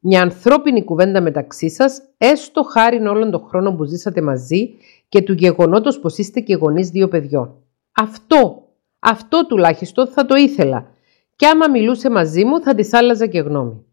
μια ανθρώπινη κουβέντα μεταξύ σας, έστω χάρη όλων των χρόνων που ζήσατε μαζί και του γεγονότος πως είστε και γονείς δύο παιδιών. Αυτό, αυτό τουλάχιστον θα το ήθελα και άμα μιλούσε μαζί μου θα της άλλαζα και γνώμη.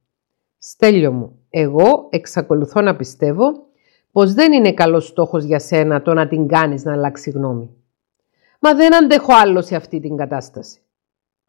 Στέλιο μου, εγώ εξακολουθώ να πιστεύω πως δεν είναι καλός στόχος για σένα το να την κάνεις να αλλάξει γνώμη. Μα δεν αντέχω άλλο σε αυτή την κατάσταση.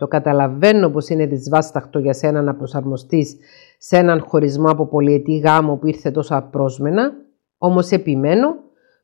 Το καταλαβαίνω πως είναι δυσβάσταχτο για σένα να προσαρμοστείς σε έναν χωρισμό από πολυετή γάμο που ήρθε τόσο απρόσμενα, όμως επιμένω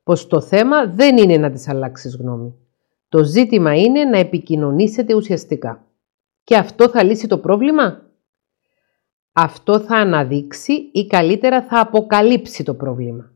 πως το θέμα δεν είναι να της αλλάξεις γνώμη. Το ζήτημα είναι να επικοινωνήσετε ουσιαστικά. Και αυτό θα λύσει το πρόβλημα; Αυτό θα αναδείξει ή καλύτερα θα αποκαλύψει το πρόβλημα.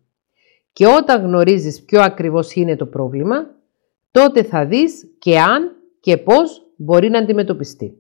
Και όταν γνωρίζεις ποιο ακριβώς είναι το πρόβλημα, τότε θα δεις και αν και πώς μπορεί να αντιμετωπιστεί.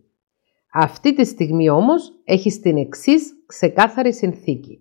Αυτή τη στιγμή όμως έχει την εξής ξεκάθαρη συνθήκη.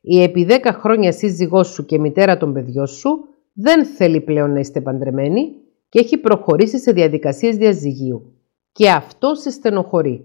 Η επί 10 χρόνια σύζυγός σου και μητέρα των παιδιών σου δεν θέλει πλέον να είστε παντρεμένοι και έχει προχωρήσει σε διαδικασίες διαζυγίου. Και αυτό σε στενοχωρεί.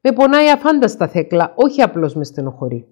Με πονάει αφάνταστα θέκλα, όχι απλώς με στενοχωρεί.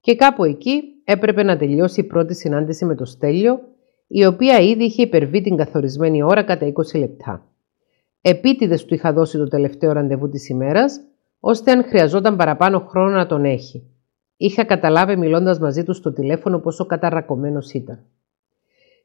Και κάπου εκεί έπρεπε να τελειώσει η πρώτη συνάντηση με το Στέλιο, η οποία ήδη είχε υπερβεί την καθορισμένη ώρα κατά 20 λεπτά. Επίτηδες του είχα δώσει το τελευταίο ραντεβού της ημέρας, ώστε αν χρειαζόταν παραπάνω χρόνο να τον έχει. Είχα καταλάβει μιλώντας μαζί του στο τηλέφωνο πόσο καταρακωμένο ήταν.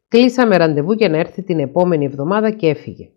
Κλείσαμε ραντεβού για να έρθει την επόμενη εβδομάδα και έφυγε.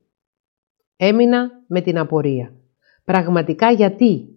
Έμεινα με την απορία. Πραγματικά γιατί;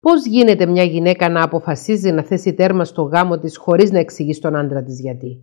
Πώς γίνεται μια γυναίκα να αποφασίζει να θέσει τέρμα στο γάμο της χωρίς να εξηγεί στον άντρα της γιατί;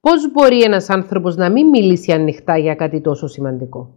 Πώς μπορεί ένας άνθρωπος να μην μιλήσει ανοιχτά για κάτι τόσο σημαντικό;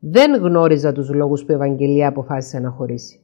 Δεν γνώριζα τους λόγους που η Ευαγγελία αποφάσισε να χωρίσει.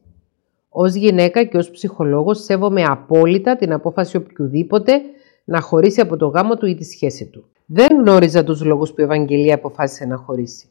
Ως γυναίκα και ως ψυχολόγος σέβομαι απόλυτα την απόφαση οποιοδήποτε να χωρίσει από το γάμο του ή τη σχέση του. Δεν γνώριζα τους λόγους που η Ευαγγελία αποφάσισε να χωρίσει.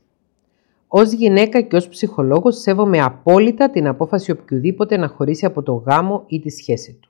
Ως γυναίκα και ως ψυχολόγος σέβομαι απόλυτα την απόφαση οποιοδήποτε να χωρίσει από το γάμο ή τη σχέση του.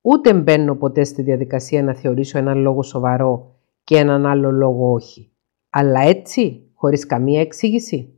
Ούτε μπαίνω ποτέ στη διαδικασία να θεωρήσω έναν λόγο σοβαρό και έναν άλλο λόγο όχι. Αλλά έτσι, χωρίς καμία εξήγηση.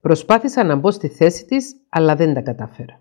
Προσπάθησα να μπω στη θέση της, αλλά δεν τα κατάφερα.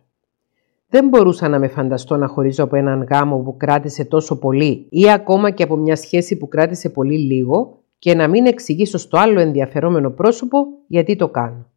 Δεν μπορούσα να με φανταστώ να χωρίζω από έναν γάμο που κράτησε τόσο πολύ ή ακόμα και από μια σχέση που κράτησε πολύ λίγο και να μην εξηγήσω στο άλλο ενδιαφερόμενο πρόσωπο γιατί το κάνω.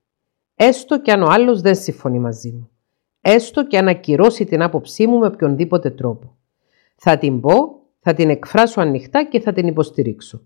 Έστω και αν ο άλλος δεν συμφωνεί μαζί μου. Έστω και αν ακυρώσει την άποψή μου με οποιονδήποτε τρόπο. Θα την πω, θα την εκφράσω ανοιχτά και θα την υποστηρίξω.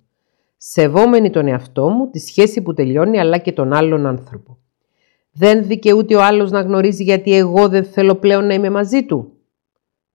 Σεβόμενη τον εαυτό μου, τη σχέση που τελειώνει αλλά και τον άλλον άνθρωπο. Δεν δικαιούται ο άλλος να γνωρίζει γιατί εγώ δεν θέλω πλέον να είμαι μαζί του.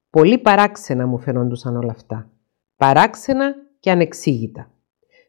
Πολύ παράξενα μου φαινόντουσαν όλα αυτά. Παράξενα και ανεξήγητα.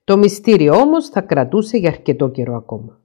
Το μυστήριο όμως θα κρατούσε για αρκετό καιρό ακόμα.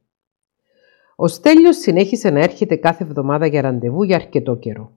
Ο Στέλιος συνέχισε να έρχεται κάθε εβδομάδα για ραντεβού για αρκετό καιρό.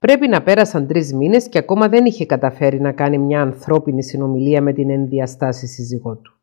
Πρέπει να πέρασαν τρεις μήνες και ακόμα δεν είχε καταφέρει να κάνει μια ανθρώπινη συνομιλία με την ενδιαστάση σύζυγό του.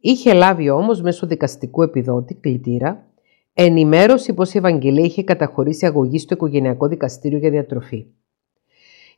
Είχε λάβει όμως μέσω δικαστικού επιδότη, κλητήρα, ενημέρωση πως η Ευαγγελία είχε καταχωρήσει αγωγή στο οικογενειακό δικαστήριο για διατροφή.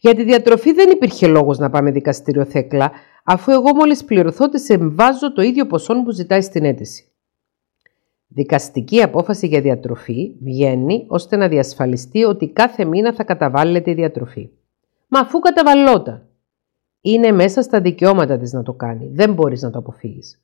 Για τη διατροφή δεν υπήρχε λόγος να πάμε δικαστήριο Θέκλα, αφού εγώ μόλις πληρωθώ της εμβάζω το ίδιο ποσό που ζητάει στην αίτηση. Δικαστική απόφαση για διατροφή βγαίνει ώστε να διασφαλιστεί ότι κάθε μήνα θα καταβάλλεται η διατροφή. Μα αφού καταβαλλόταν. Είναι μέσα στα δικαιώματα της να το κάνει. Δεν μπορείς να το αποφύγεις.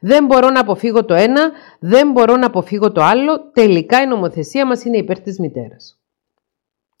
Δεν μπορώ να αποφύγω το ένα, δεν μπορώ να αποφύγω το άλλο. Τελικά η νομοθεσία μας είναι υπέρ της μητέρας.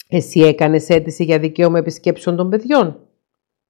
Εσύ έκανες αίτηση για δικαίωμα επισκέψεων των παιδιών.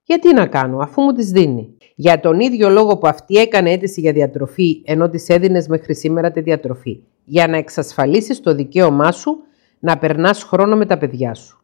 Γιατί να κάνω, αφού μου τις δίνει. Για τον ίδιο λόγο που αυτή έκανε αίτηση για διατροφή, ενώ της έδινες μέχρι σήμερα τη διατροφή. Για να εξασφαλίσεις το δικαίωμά σου να περνάς χρόνο με τα παιδιά σου.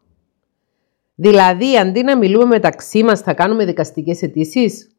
Δηλαδή, αντί να μιλούμε μεταξύ μας, θα κάνουμε δικαστικές αιτήσεις;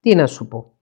Τι να σου πω.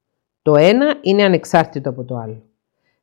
Το ένα είναι ανεξάρτητο από το άλλο.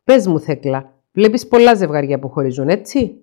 Πες μου, Θέκλα, βλέπεις πολλά ζευγάρια που χωρίζουν, έτσι;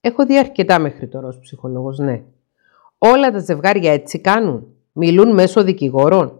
Έχω δει αρκετά μέχρι τώρα ως ψυχολόγος, ναι. Όλα τα ζευγάρια έτσι κάνουν; Μιλούν μέσω δικηγόρων;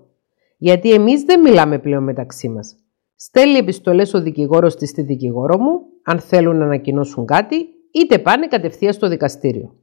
Γιατί εμείς δεν μιλάμε πλέον μεταξύ μας. Στέλνει επιστολές ο δικηγόρος της στη δικηγόρο μου, αν θέλουν να ανακοινώσουν κάτι, είτε πάνε κατευθείαν στο δικαστήριο.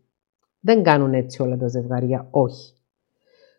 Δεν κάνουν έτσι όλα τα ζευγάρια, όχι.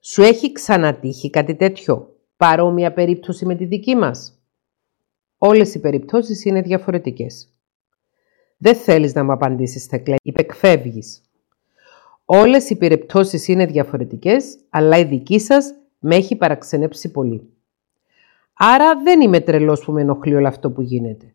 Σου έχει ξανατύχει κάτι τέτοιο, παρόμοια περίπτωση με τη δική μας; Όλες οι περιπτώσεις είναι διαφορετικές. Δεν θέλεις να μου απαντήσεις, Θεκλέ, υπεκφεύγεις. Όλες οι περιπτώσεις είναι διαφορετικές, αλλά η δική σας με έχει παραξενέψει πολύ. Άρα δεν είμαι τρελός που με ενοχλεί όλο αυτό που γίνεται.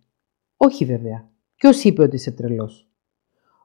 Όχι βέβαια. Ποιος είπε ότι είσαι τρελός;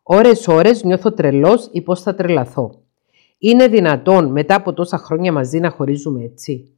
Ώρες ώρες νιώθω τρελός ή πώς θα τρελαθώ. Είναι δυνατόν μετά από τόσα χρόνια μαζί να χωρίζουμε έτσι;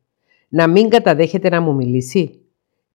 Να μην καταδέχεται να μου μιλήσει;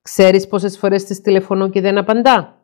Ξέρεις πόσες φορές της τηλεφωνώ και δεν απαντά;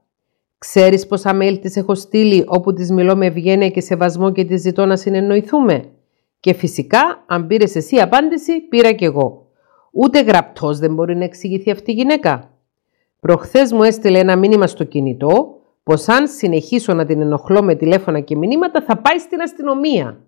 Ξέρεις πόσα mail της έχω στείλει όπου της μιλώ με ευγένεια και σεβασμό και της ζητώ να συνεννοηθούμε; Και φυσικά, αν πήρες εσύ απάντηση, πήρα κι εγώ. Ούτε γραπτός δεν μπορεί να εξηγηθεί αυτή η γυναίκα. Προχθές μου έστειλε ένα μήνυμα στο κινητό πως αν συνεχίσω να την ενοχλώ με τηλέφωνα και μηνύματα θα πάει στην αστυνομία.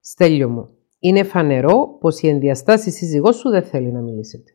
Στέλιο μου, είναι φανερό πως η ενδιαστάση σύζυγός σου δεν θέλει να μιλήσετε.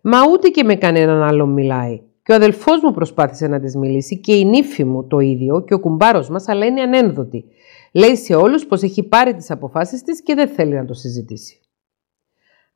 Μα ούτε και με κανέναν άλλο μιλάει. Και ο αδελφός μου προσπάθησε να της μιλήσει και η νύφη μου το ίδιο και ο κουμπάρος μας, αλλά είναι ανένδοτη. Λέει σε όλους πως έχει πάρει τις αποφάσεις της και δεν θέλει να το συζητήσει.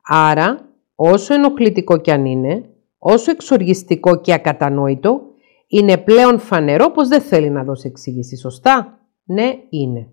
Άρα, όσο ενοχλητικό κι αν είναι, όσο εξοργιστικό και ακατανόητο, είναι πλέον φανερό πως δεν θέλει να δώσει εξήγηση. Σωστά; Ναι, είναι.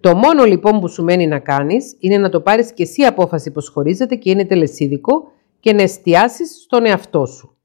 Το μόνο λοιπόν που σου μένει να κάνεις είναι να το πάρεις και εσύ απόφαση πως χωρίζεται και είναι τελεσίδικο και να εστιάσεις στον εαυτό σου.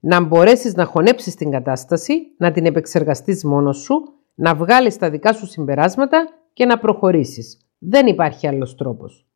Να μπορέσεις να χωνέψεις την κατάσταση, να την επεξεργαστείς μόνος σου να βγάλεις τα δικά σου συμπεράσματα και να προχωρήσεις. Δεν υπάρχει άλλος τρόπος.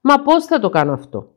Μα πώς θα το κάνω αυτό;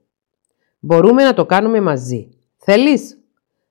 Μπορούμε να το κάνουμε μαζί. Θέλεις;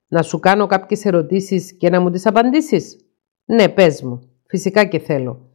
Να σου κάνω κάποιες ερωτήσεις και να μου τις απαντήσεις; Ναι, πες μου. Φυσικά και θέλω.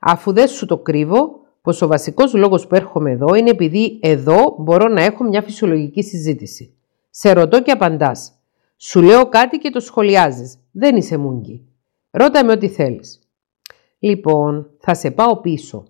Αφού δεν σου το κρύβω, πως ο βασικός λόγος που έρχομαι εδώ είναι επειδή εδώ μπορώ να έχω μια φυσιολογική συζήτηση. Σε ρωτώ και απαντάς. Σου λέω κάτι και το σχολιάζεις. Δεν είσαι μούγκη. Ρώτα με ό,τι θέλεις. Λοιπόν, θα σε πάω πίσω.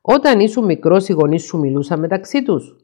Όταν ήσουν μικρός οι γονείς σου μιλούσαν μεταξύ τους.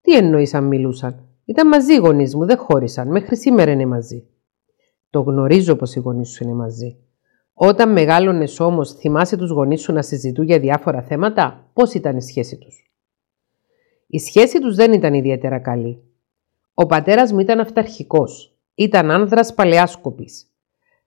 Τι εννοείς αν μιλούσαν; Ήταν μαζί οι γονείς μου, δεν χώρισαν. Μέχρι σήμερα είναι μαζί. Το γνωρίζω πως οι γονείς σου είναι μαζί. Όταν μεγάλωνες όμως, θυμάσαι τους γονείς σου να συζητούν για διάφορα θέματα, πώς ήταν η σχέση τους; Η σχέση τους δεν ήταν ιδιαίτερα καλή. Ο πατέρας μου ήταν αυταρχικός. Ήταν άνδρας παλαιάσκοπης.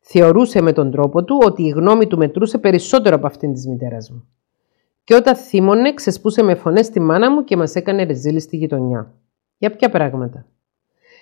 Θεωρούσε με τον τρόπο του ότι η γνώμη του μετρούσε περισσότερο από αυτήν της μητέρας μου. Και όταν θύμωνε, ξεσπούσε με φωνές στη μάνα μου και μας έκανε ρεζίλη στη γειτονιά. Για ποια πράγματα;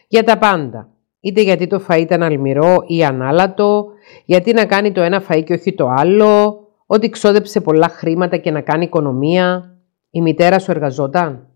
Για τα πάντα. Είτε γιατί το φαΐ ήταν αλμυρό ή ανάλατο, γιατί να κάνει το ένα φαΐ και όχι το άλλο, ότι ξόδεψε πολλά χρήματα και να κάνει οικονομία. Η μητέρα σου εργαζόταν;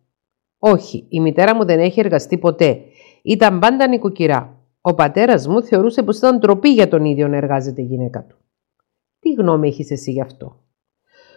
Όχι, η μητέρα μου δεν έχει εργαστεί ποτέ. Ήταν πάντα νοικοκυρά. Ο πατέρας μου θεωρούσε πως ήταν τροπή για τον ίδιο να εργάζεται η γυναίκα του. Τι γνώμη έχεις εσύ γι' αυτό;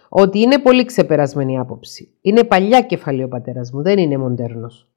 Ότι είναι πολύ ξεπερασμένη άποψη. Είναι παλιά κεφαλή ο πατέρας μου, δεν είναι μοντέρνος.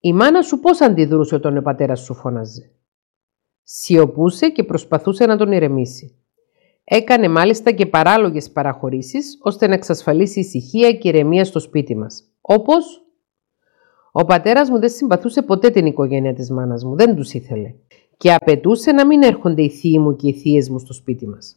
Η μάνα σου πώς αντιδρούσε όταν ο πατέρας σου φώναζε; Σιωπούσε και προσπαθούσε να τον ηρεμήσει. Έκανε μάλιστα και παράλογες παραχωρήσεις ώστε να εξασφαλίσει ησυχία και ηρεμία στο σπίτι μας. Όπως ο πατέρας μου δεν συμπαθούσε ποτέ την οικογένεια της μάνας μου, δεν τους ήθελε. Και απαιτούσε να μην έρχονται οι θείοι μου και οι θείες μου στο σπίτι μας.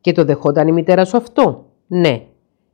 Και το δεχόταν η μητέρα σου αυτό; Ναι.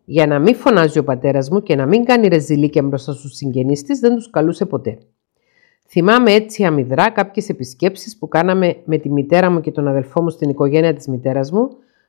Για να μην φωνάζει ο πατέρας μου και να μην κάνει ρεζιλίκια μπροστά στους συγγενείς της, δεν τους καλούσε ποτέ. Θυμάμαι έτσι αμυδρά κάποιες επισκέψεις που κάναμε με τη μητέρα μου και τον αδελφό μου στην οικογένεια της μητέρας μου,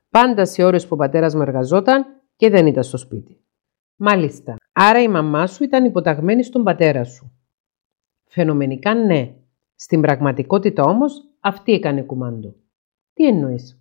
πάντα σε ώρες που ο πατέρας μου εργαζόταν και δεν ήταν στο σπίτι. Μάλιστα. Άρα η μαμά σου ήταν υποταγμένη στον πατέρα σου. Φαινομενικά ναι. Στην πραγματικότητα όμως αυτή έκανε κουμάντο. Τι εννοείς;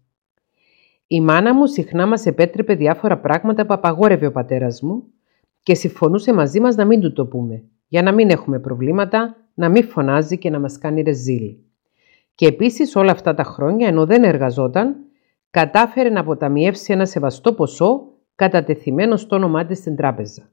Η μάνα μου συχνά μας επέτρεπε διάφορα πράγματα που απαγόρευε ο πατέρας μου και συμφωνούσε μαζί μας να μην του το πούμε, για να μην έχουμε προβλήματα, να μην φωνάζει και να μας κάνει ρεζίλι. Και επίσης όλα αυτά τα χρόνια, ενώ δεν εργαζόταν, κατάφερε να αποταμιεύσει ένα σεβαστό ποσό κατατεθειμένος στο όνομά της στην τράπεζα.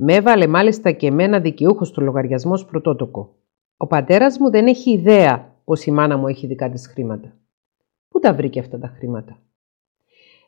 Με έβαλε μάλιστα και εμένα δικαιούχος στο λογαριασμό πρωτότοκο. Ο πατέρας μου δεν έχει ιδέα πως η μάνα μου έχει δικά της χρήματα. Πού τα βρήκε αυτά τα χρήματα;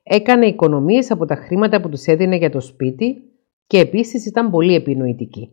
Έκανε οικονομίες από τα χρήματα που τους έδινε για το σπίτι και επίσης ήταν πολύ επινοητική.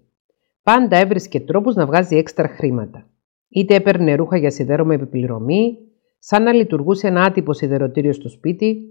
Πάντα έβρισκε τρόπους να βγάζει έξτρα χρήματα. Είτε έπαιρνε ρούχα για σιδέρο με επιπληρωμή, σαν να λειτουργούσε ένα άτυπο σιδεροτήριο στο σπίτι,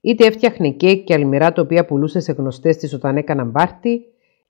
είτε έφτιαχνε κέικ και αλμυρά τα οποία πουλούσε σε γνωστές της όταν έκαναν πάρτι,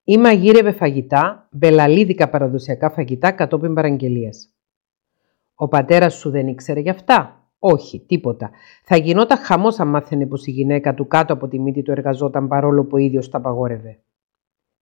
ή μαγείρευε φαγητά, μπελαλίδικα παραδοσιακά φαγητά κατόπιν παραγγελίας. Ο πατέρας σου δεν ήξερε γι' αυτά; Όχι, τίποτα. Θα γινόταν χαμός αν μάθαινε πως η γυναίκα του κάτω από τη μύτη του εργαζόταν παρόλο που ο ίδιος τα απαγόρευε.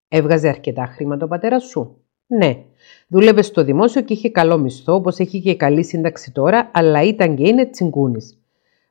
Έβγαζε αρκετά χρήματα ο πατέρας σου; Ναι, δούλευε στο δημόσιο και είχε καλό μισθό, όπως έχει και καλή σύνταξη τώρα, αλλά ήταν και είναι τσιγκούνης.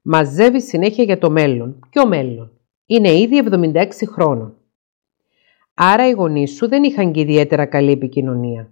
Μαζεύει συνέχεια για το μέλλον. Ποιο μέλλον; Είναι ήδη 76 χρόνων. Άρα οι γονείς σου δεν είχαν και ιδιαίτερα καλή επικοινωνία.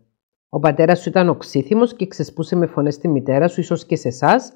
Ο πατέρας σου ήταν οξύθυμος και ξεσπούσε με φωνές στη μητέρα σου, ίσως και σε εσάς,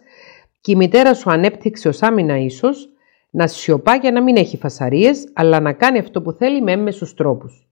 και η μητέρα σου ανέπτυξε ως άμυνα ίσως να σιωπά για να μην έχει φασαρίες, αλλά να κάνει αυτό που θέλει με έμμεσους τρόπους.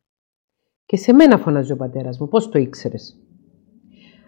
Και σε μένα φωνάζει ο πατέρας μου, πώς το ήξερες;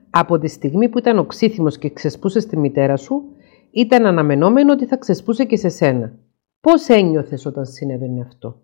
Από τη στιγμή που ήταν οξύθυμος και ξεσπούσε στη μητέρα σου, ήταν αναμενόμενο ότι θα ξεσπούσε και σε σένα. Πώς ένιωθες όταν συνέβαινε αυτό;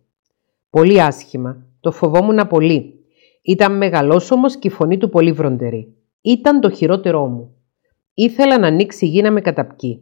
Πολύ άσχημα. Το φοβόμουν πολύ. Ήταν μεγαλόσωμος και η φωνή του πολύ βροντερή. Ήταν το χειρότερό μου. Ήθελα να ανοίξει η γη να με καταπκεί.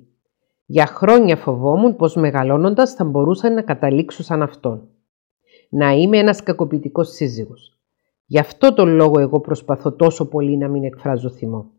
Για χρόνια φοβόμουν πως μεγαλώνοντας θα μπορούσα να καταλήξω σαν αυτόν. Να είμαι ένας κακοποιητικός σύζυγος. Γι' αυτό τον λόγο εγώ προσπαθώ τόσο πολύ να μην εκφράζω θυμό.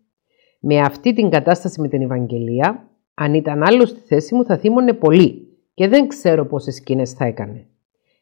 Με αυτή την κατάσταση με την Ευαγγελία αν ήταν άλλο στη θέση μου θα θύμωνε πολύ και δεν ξέρω πόσες σκηνές θα έκανε.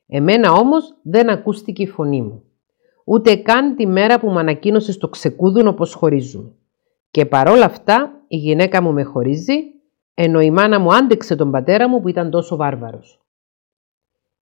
Εμένα όμως δεν ακούστηκε η φωνή μου. Ούτε καν τη μέρα που μου ανακοίνωσε στο ξεκούδουνο πως χωρίζουμε. Και παρόλα αυτά η γυναίκα μου με χωρίζει, ενώ η μάνα μου άντεξε τον πατέρα μου που ήταν τόσο βάρβαρος.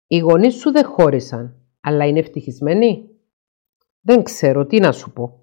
Οι γονείς σου δεν χώρισαν, αλλά είναι ευτυχισμένοι; Δεν ξέρω τι να σου πω.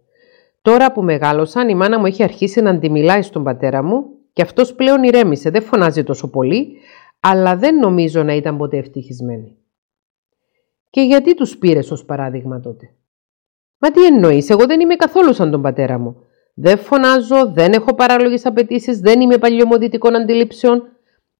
Τώρα που μεγάλωσαν η μάνα μου έχει αρχίσει να αντιμιλάει στον πατέρα μου και αυτός πλέον ηρέμησε, δεν φωνάζει τόσο πολύ, αλλά δεν νομίζω να ήταν ποτέ ευτυχισμένη. Και γιατί τους πήρες ως παράδειγμα τότε; Μα τι εννοείς, εγώ δεν είμαι καθόλου σαν τον πατέρα μου. Δεν φωνάζω, δεν έχω παράλογες απαιτήσεις, δεν είμαι παλιωμοδητικών αντιλήψεων.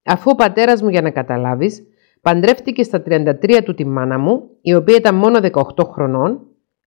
Αφού ο πατέρας μου, για να καταλάβεις, παντρεύτηκε στα 33 του τη μάνα μου, η οποία ήταν μόνο 18 χρονών,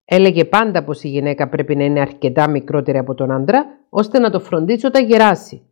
Έλεγε πάντα πως η γυναίκα πρέπει να είναι αρκετά μικρότερη από τον άντρα, ώστε να το φροντίσει όταν γεράσει.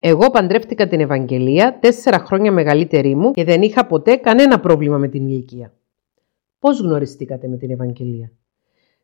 Εγώ παντρεύτηκα την Ευαγγελία, τέσσερα χρόνια μεγαλύτερη μου και δεν είχα ποτέ κανένα πρόβλημα με την ηλικία. Πώς γνωριστήκατε με την Ευαγγελία;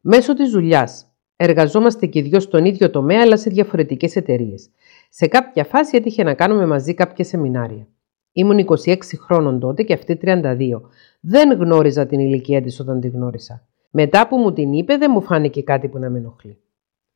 Μέσω της δουλειάς. Εργαζόμαστε και δυο στον ίδιο τομέα, αλλά σε διαφορετικές εταιρείες. Σε κάποια φάση έτυχε να κάνουμε μαζί κάποια σεμινάρια. Ήμουν 26 χρόνων τότε και αυτή 32. Δεν γνώριζα την ηλικία της όταν τη γνώρισα. Μετά που μου την είπε, δεν μου φάνηκε κάτι που να με ενοχλεί.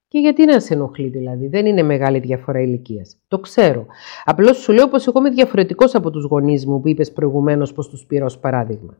Και γιατί να σε ενοχλεί δηλαδή, δεν είναι μεγάλη διαφορά ηλικίας. Το ξέρω. Απλώς σου λέω πως εγώ είμαι διαφορετικός από τους γονείς μου που είπες προηγουμένως πως τους πήρα ως παράδειγμα.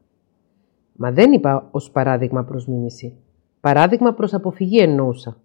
Μα δεν είπα ως παράδειγμα προς μίμηση. Παράδειγμα προς αποφυγή εννοούσα.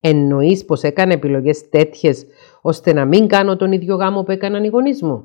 Εννοείς πως έκανε επιλογές τέτοιες ώστε να μην κάνω τον ίδιο γάμο που έκαναν οι γονείς μου;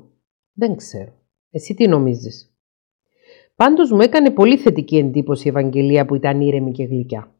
Δεν ξέρω. Εσύ τι νομίζεις; Πάντως μου έκανε πολύ θετική εντύπωση η Ευαγγελία που ήταν ήρεμη και γλυκιά.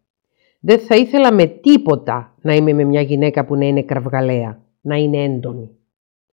Δεν θα ήθελα με τίποτα να είμαι με μια γυναίκα που να είναι κραυγαλαία, να είναι έντονη.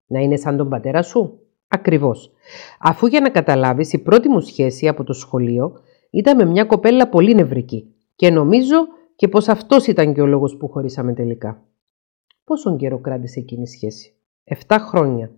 Να είναι σαν τον πατέρα σου. Ακριβώς. Αφού για να καταλάβεις η πρώτη μου σχέση από το σχολείο ήταν με μια κοπέλα πολύ νευρική και νομίζω και πως αυτός ήταν και ο λόγος που χωρίσαμε τελικά. Πόσον καιρό κράτησε εκείνη η σχέση; Εφτά χρόνια.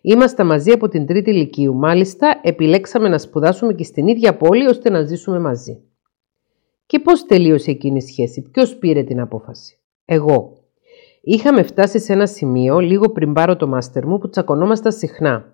Είμαστε μαζί από την τρίτη ηλικίου. Μάλιστα, επιλέξαμε να σπουδάσουμε και στην ίδια πόλη ώστε να ζήσουμε μαζί. Και πώς τελείωσε εκείνη η σχέση, ποιος πήρε την απόφαση; Εγώ. Είχαμε φτάσει σε ένα σημείο, λίγο πριν πάρω το μάστερ μου, που τσακωνόμασταν συχνά.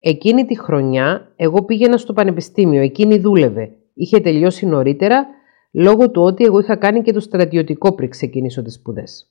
Εκείνη τη χρονιά, εγώ πήγαινα στο πανεπιστήμιο, εκείνη δούλευε. Είχε τελειώσει νωρίτερα, λόγω του ότι εγώ είχα κάνει και το στρατιωτικό πριν ξεκινήσω τις σπουδές.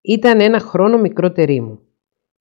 Ήταν ένα χρόνο μικρότερη μου.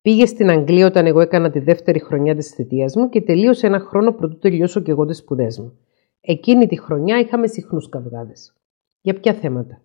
Πήγε στην Αγγλία όταν εγώ έκανα τη δεύτερη χρονιά της θητείας μου και τελείωσε ένα χρόνο πρωτού τελειώσω και εγώ τις σπουδές μου. Εκείνη τη χρονιά είχαμε συχνούς καυγάδες. Για ποια θέματα;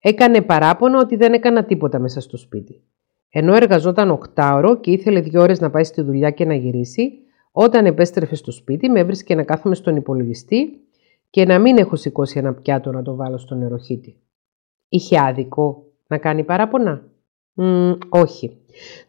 Έκανε παράπονο ότι δεν έκανα τίποτα μέσα στο σπίτι. Ενώ εργαζόταν οκτάωρο και ήθελε δύο ώρες να πάει στη δουλειά και να γυρίσει, όταν επέστρεφε στο σπίτι με έβρισκε να κάθομαι στον υπολογιστή και να μην έχω σηκώσει ένα πιάτο να το βάλω στο νεροχύτη. Είχε άδικο να κάνει παράπονα; Μ, όχι.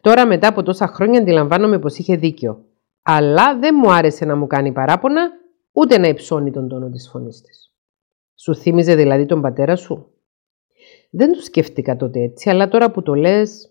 Τώρα μετά από τόσα χρόνια αντιλαμβάνομαι πως είχε δίκιο. Αλλά δεν μου άρεσε να μου κάνει παράπονα ούτε να υψώνει τον τόνο της φωνής της. Σου θύμιζε δηλαδή τον πατέρα σου; Δεν το σκέφτηκα τότε έτσι, αλλά τώρα που το λες,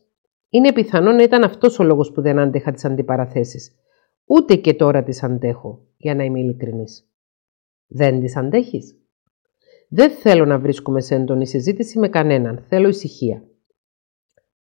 είναι πιθανό να ήταν αυτός ο λόγος που δεν άντεχα τις αντιπαραθέσεις. Ούτε και τώρα τις αντέχω, για να είμαι ειλικρινής. Δεν τις αντέχεις; Δεν θέλω να βρίσκομαι σε έντονη συζήτηση με κανέναν. Θέλω ησυχία.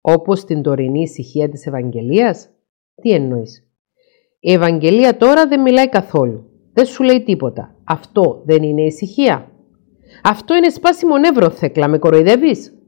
Όπως την τωρινή ησυχία της Ευαγγελίας; Τι εννοείς; Η Ευαγγελία τώρα δεν μιλάει καθόλου. Δεν σου λέει τίποτα. Αυτό δεν είναι ησυχία. Αυτό είναι σπάσιμο νεύρο, Θέκλα. Με κοροϊδεύεις;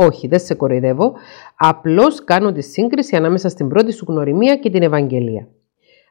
Όχι, δεν σε κοροϊδεύω. Απλώς κάνω τη σύγκριση ανάμεσα στην πρώτη σου γνωριμία και την Ευαγγελία.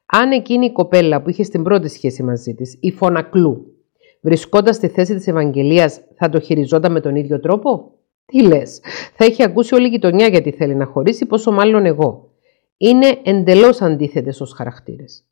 Αν εκείνη η κοπέλα που είχε στην πρώτη σχέση μαζί της, η φωνακλού, βρισκόντας στη θέση της Ευαγγελίας, θα το χειριζόταν με τον ίδιο τρόπο; Τι λες, θα είχε ακούσει όλη η γειτονιά γιατί θέλει να χωρίσει, πόσο μάλλον εγώ. Είναι εντελώς αντίθετες ως χαρακτήρες.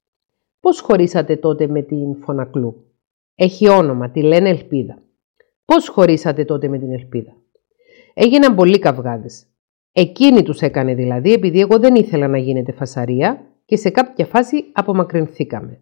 Πώς χωρίσατε τότε με την Φωνακλού; Έχει όνομα, τη λένε Ελπίδα. Πώς χωρίσατε τότε με την Ελπίδα; Έγιναν πολλοί καυγάδες. Εκείνη τους έκανε δηλαδή επειδή εγώ δεν ήθελα να γίνεται φασαρία και σε κάποια φάση απομακρυνθήκαμε.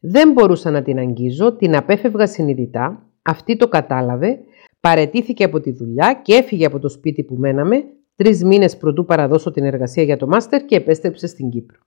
Δεν μπορούσα να την αγγίζω, την απέφευγα συνειδητά, αυτή το κατάλαβε, παρετήθηκε από τη δουλειά και έφυγε από το σπίτι που μέναμε τρεις μήνες πρωτού παραδώσω την εργασία για το μάστερ και επέστρεψε στην Κύπρο.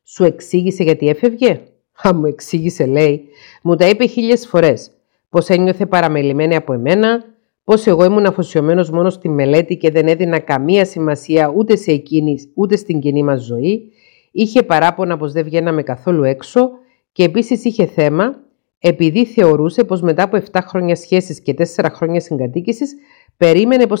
Σου εξήγησε γιατί έφευγε; Α, μου εξήγησε, λέει. Μου τα είπε χίλιες φορές. Πώς ένιωθε παραμελημένη από εμένα, πώ εγώ ήμουν αφοσιωμένος μόνος στη μελέτη και δεν έδινα καμία σημασία ούτε σε εκείνη ούτε στην κοινή μας ζωή. Είχε παράπονα πως δεν βγαίναμε καθόλου έξω και επίσης είχε θέμα επειδή θεωρούσε πως μετά από 7 χρόνια σχέσης και 4 χρόνια συγκατοίκησης, περίμενε πως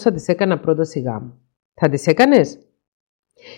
θα της έκανα πρόταση γάμου. Θα τις έκανες;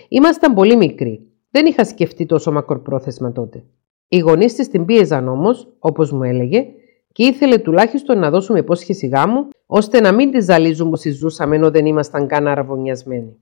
Ήμασταν πολύ μικροί δεν είχα σκεφτεί τόσο μακροπρόθεσμα τότε. Οι γονείς της την πίεζαν όμως, όπως μου έλεγε, και ήθελε τουλάχιστον να δώσουμε υπόσχεση γάμου, ώστε να μην τη ζαλίζουν πως ζούσαμε ενώ δεν ήμασταν καν αραβωνιασμένοι.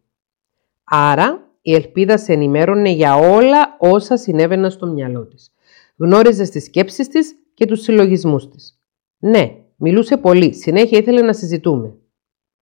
Άρα, η ελπίδα σε ενημέρωνε για όλα όσα συνέβαιναν στο μυαλό της. Γνώριζε τις σκέψεις της και τους συλλογισμούς της. Ναι, μιλούσε πολύ, συνέχεια ήθελε να συζητούμε.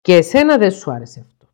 Και εσένα δεν σου άρεσε αυτό.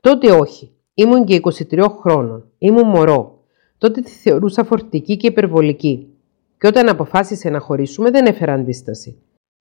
Τότε όχι. Ήμουν και 23 χρόνων. Ήμουν μωρό. Τότε τη θεωρούσα φορτική και υπερβολική. Και όταν αποφάσισε να χωρίσουμε δεν έφερα αντίσταση.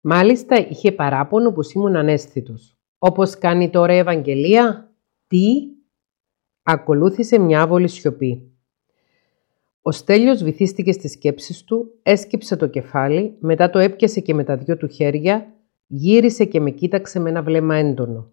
Μάλιστα είχε παράπονο πως ήμουν ανέστητος. Όπως κάνει τώρα η Ευαγγελία, τι, ακολούθησε μια άβολη σιωπή. Ο Στέλιος βυθίστηκε στις σκέψεις του, έσκυψε το κεφάλι, μετά το έπιασε και με τα δυο του χέρια, γύρισε και με κοίταξε με ένα βλέμμα έντονο.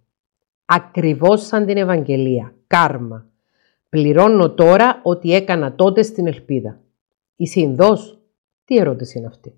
Ακριβώς σαν την Ευαγγελία. Κάρμα. Πληρώνω τώρα ότι έκανα τότε στην ελπίδα. Είσαι Ινδός. Τι ερώτηση είναι αυτή;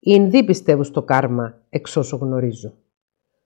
Οι Ινδοί πιστεύουν στο κάρμα, εξ όσο γνωρίζω.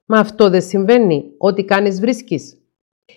Μα αυτό δεν συμβαίνει. Ό,τι κάνεις βρίσκεις.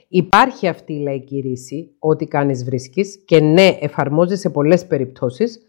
Υπάρχει αυτή η λαϊκή ρίση, ό,τι κάνεις βρίσκεις, και ναι, εφαρμόζεις σε πολλές περιπτώσεις.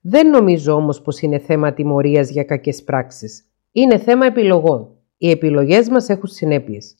Δεν νομίζω όμως πως είναι θέμα τιμωρίας για κακές πράξεις. Είναι θέμα επιλογών. Οι επιλογές μας έχουν συνέπειες.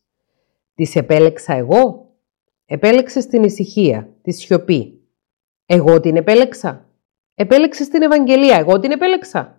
Τις επέλεξα εγώ; Επέλεξες την ησυχία, τη σιωπή. Εγώ την επέλεξα; Επέλεξες την Ευαγγελία. Εγώ την επέλεξα;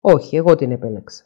Όχι, εγώ την επέλεξα.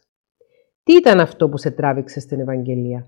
Τι ήταν αυτό που σε τράβηξε στην Ευαγγελία;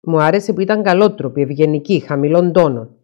Μου άρεσε που ήταν καλότροπη, ευγενική, χαμηλών τόνων.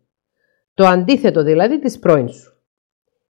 Το αντίθετο δηλαδή της πρώην σου.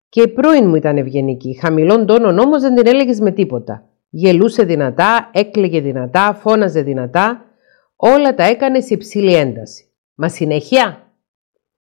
Και η πρώην μου ήταν ευγενική, χαμηλών τόνων όμως δεν την έλεγες με τίποτα. Γελούσε δυνατά, έκλαιγε δυνατά, φώναζε δυνατά. Όλα τα έκανες σε υψηλή ένταση. Μα συνέχεια;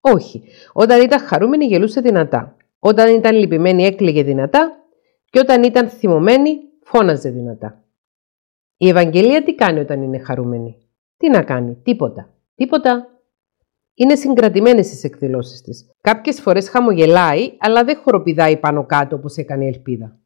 Όχι. Όταν ήταν χαρούμενη γελούσε δυνατά. Όταν ήταν λυπημένη έκλαιγε δυνατά και όταν ήταν θυμωμένη φώναζε δυνατά. Η Ευαγγελία τι κάνει όταν είναι χαρούμενη; Τι να κάνει, τίποτα. Τίποτα. Είναι συγκρατημένη στι εκδηλώσεις της. Κάποιες φορές χαμογελάει, αλλά δεν χοροπηδάει πάνω κάτω όπως έκανε η ελπίδα.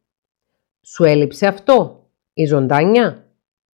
Σου έλειψε αυτό, η ζωντάνια;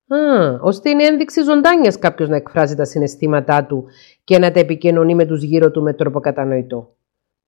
Α, ώστε είναι ένδειξη ζωντάνιας κάποιος να εκφράζει τα συναισθήματά του και να τα επικοινωνεί με τους γύρω του με τρόπο κατανοητό.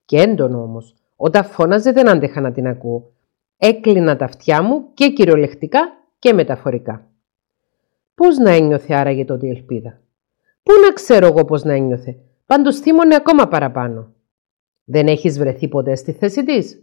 Και έντονο όμως. Όταν φώναζε δεν άντεχα να την ακούω. Έκλεινα τα αυτιά μου και κυριολεκτικά και μεταφορικά. Πώς να ένιωθε άραγε τότε η ελπίδα; Πού να ξέρω εγώ πώς να ένιωθε; Πάντως θύμωνε ακόμα παραπάνω. Δεν έχεις βρεθεί ποτέ στη θέση της;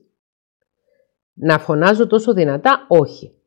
Να φωνάζω τόσο δυνατά, όχι.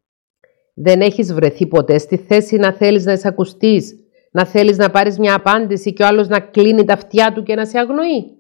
Δεν έχεις βρεθεί ποτέ στη θέση να θέλεις να εισακουστείς, να θέλεις να πάρεις μια απάντηση και ο άλλος να κλείνει τα αυτιά του και να σε αγνοεί;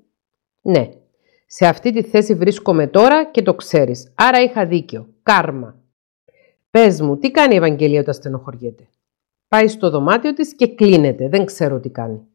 Ναι, σε αυτή τη θέση βρίσκομαι τώρα και το ξέρεις, άρα είχα δίκιο. Κάρμα. Πες μου, τι κάνει η Ευαγγελία όταν στενοχωριέται; Πάει στο δωμάτιο της και κλείνεται. Δεν ξέρω τι κάνει.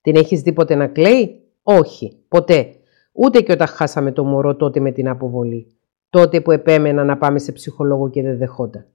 Την έχεις δει ποτέ να κλαίει; Όχι, ποτέ. Ούτε και όταν χάσαμε το μωρό τότε με την αποβολή. Τότε που επέμενα να πάμε σε ψυχολόγο και δεν δεχόταν.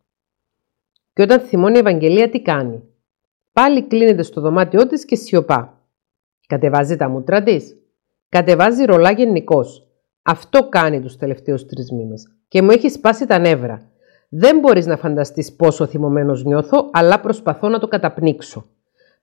Και όταν θυμώνει η Ευαγγελία τι κάνει; Πάλι κλείνεται στο δωμάτιό της και σιωπά. Κατεβάζει τα μούτρα της. Κατεβάζει ρολά γενικώς. Αυτό κάνει τους τελευταίους τρεις μήνες. Και μου έχει σπάσει τα νεύρα. Δεν μπορείς να φανταστείς πόσο θυμωμένος νιώθω, αλλά προσπαθώ να το καταπνίξω.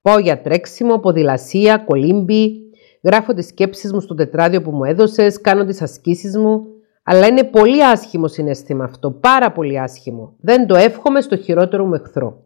Πάω για τρέξιμο, ποδηλασία, κολύμπι, γράφω τις σκέψεις μου στο τετράδιο που μου έδωσες, κάνω τις ασκήσεις μου, αλλά είναι πολύ άσχημο συνέστημα αυτό, πάρα πολύ άσχημο. Δεν το εύχομαι στο χειρότερο μου εχθρό.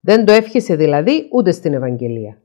Δεν το εύχεσαι δηλαδή ούτε στην Ευαγγελία.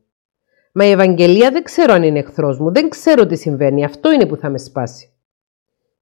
Μα η Ευαγγελία δεν ξέρω αν είναι εχθρός μου, δεν ξέρω τι συμβαίνει, αυτό είναι που θα με σπάσει.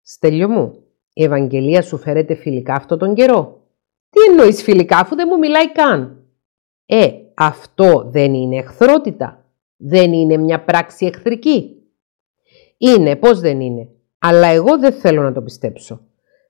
Στέλιο μου, η Ευαγγελία σου φέρεται φιλικά αυτό τον καιρό; Τι εννοείς φιλικά αφού δεν μου μιλάει καν; Ε, αυτό δεν είναι εχθρότητα. Δεν είναι μια πράξη εχθρική. Είναι, πώς δεν είναι; Αλλά εγώ δεν θέλω να το πιστέψω.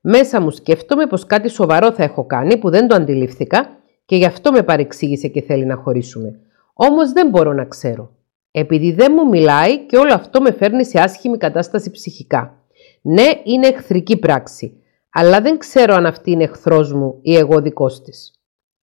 Μέσα μου σκέφτομαι πως κάτι σοβαρό θα έχω κάνει που δεν το αντιλήφθηκα και γι' αυτό με παρεξήγησε και θέλει να χωρίσουμε. Όμως δεν μπορώ να ξέρω. Επειδή δεν μου μιλάει και όλο αυτό με φέρνει σε άσχημη κατάσταση ψυχικά. Ναι, είναι εχθρική πράξη, αλλά δεν ξέρω αν αυτή είναι εχθρός μου ή εγώ δικός της.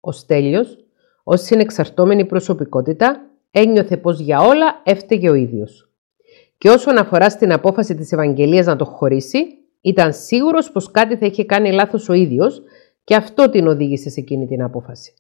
Ο Στέλιος, ως συνεξαρτώμενη προσωπικότητα, ένιωθε πως για όλα έφταιγε ο ίδιος. Και όσον αφορά στην απόφαση της Ευαγγελίας να το χωρίσει, ήταν σίγουρος πως κάτι θα είχε κάνει λάθος ο ίδιος και αυτό την οδήγησε σε εκείνη την απόφαση.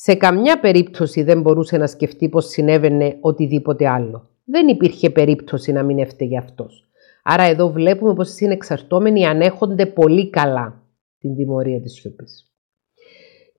Σε καμιά περίπτωση δεν μπορούσε να σκεφτεί πως συνέβαινε οτιδήποτε άλλο. Δεν υπήρχε περίπτωση να μην έφταιγε αυτός. Άρα εδώ βλέπουμε πως οι συνεξαρτώμενοι ανέχονται πολύ καλά την τιμωρία της σιωπής.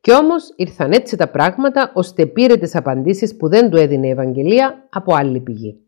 Κι όμως ήρθαν έτσι τα πράγματα ώστε πήρε τις απαντήσεις που δεν του έδινε η Ευαγγελία από άλλη πηγή.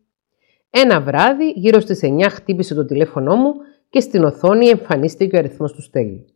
Ένα βράδυ, γύρω στις 9 χτύπησε το τηλέφωνό μου και στην οθόνη εμφανίστηκε ο αριθμός του Στέλιου.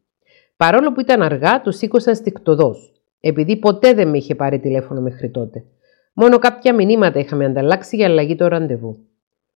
Παρόλο που ήταν αργά, το σήκωσα στικτοδός, επειδή ποτέ δεν με είχε πάρει τηλέφωνο μέχρι τότε. Μόνο κάποια μηνύματα είχαμε ανταλλάξει για αλλαγή το ραντεβού.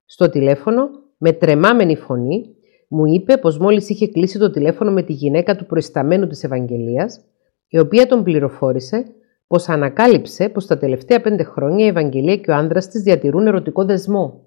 Στο τηλέφωνο με τρεμάμενη φωνή, μου είπε πως μόλις είχε κλείσει το τηλέφωνο με τη γυναίκα του προϊσταμένου της Ευαγγελίας, η οποία τον πληροφόρησε πως ανακάλυψε πως τα τελευταία πέντε χρόνια η Ευαγγελία και ο άνδρας της διατηρούν ερωτικό δεσμό.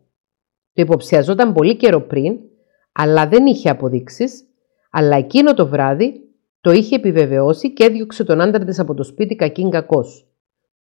Το υποψιαζόταν πολύ καιρό πριν, αλλά δεν είχε αποδείξεις, αλλά εκείνο το βράδυ το είχε επιβεβαιώσει και έδιωξε τον άντρα της από το σπίτι κακήν κακός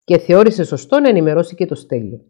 και θεώρησε σωστό να ενημερώσει και το Στέλιο.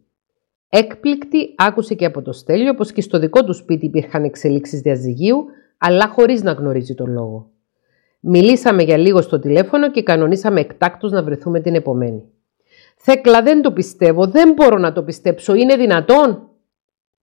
Έκπληκτη άκουσε και από το Στέλιο πως και στο δικό του σπίτι υπήρχαν εξελίξεις διαζυγίου, αλλά χωρίς να γνωρίζει τον λόγο. Μιλήσαμε για λίγο στο τηλέφωνο και κανονίσαμε εκτάκτως να βρεθούμε την επομένη. Θέκλα δεν το πιστεύω, δεν μπορώ να το πιστέψω, είναι δυνατόν;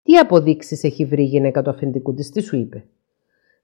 Τι αποδείξεις έχει βρει η γυναίκα του αφεντικού της, τι σου είπε;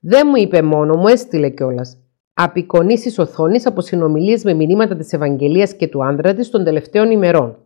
Δεν μου είπε μόνο, μου έστειλε κιόλας. Απεικονίσεις οθόνης από συνομιλίες με μηνύματα της Ευαγγελίας και του άνδρα της των τελευταίων ημερών.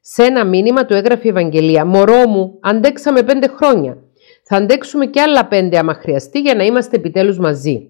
Σε ένα μήνυμα του έγραφε η Ευαγγελία: Μωρό μου, αντέξαμε πέντε χρόνια. Θα αντέξουμε και άλλα πέντε άμα χρειαστεί για να είμαστε επιτέλους μαζί.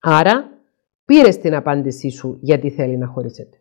Άρα, πήρες την απάντησή σου γιατί θέλει να χωρίσετε.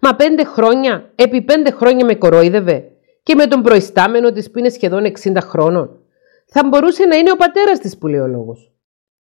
Μα πέντε χρόνια, επί πέντε χρόνια με κορόιδευε και με τον προϊστάμενο της που είναι σχεδόν 60 χρόνων. Θα μπορούσε να είναι ο πατέρας της που λέει ο λόγος.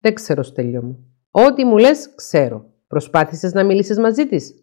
Δεν ξέρω, Στέλιο μου. Ό,τι μου λες, ξέρω. Προσπάθησες να μιλήσεις μαζί της.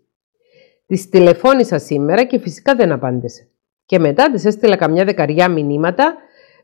Της τηλεφώνησα σήμερα και φυσικά δεν απάντησε. Και μετά της έστειλα καμιά δεκαριά μηνύματα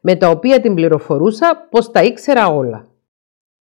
με τα οποία την πληροφορούσα πως τα ήξερα όλα.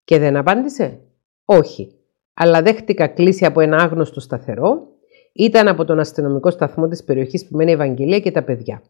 Και δεν απάντησε; Όχι. Αλλά δέχτηκα κλίση από ένα άγνωστο σταθερό. Ήταν από τον αστυνομικό σταθμό της περιοχής που μένει η Ευαγγελία και τα παιδιά.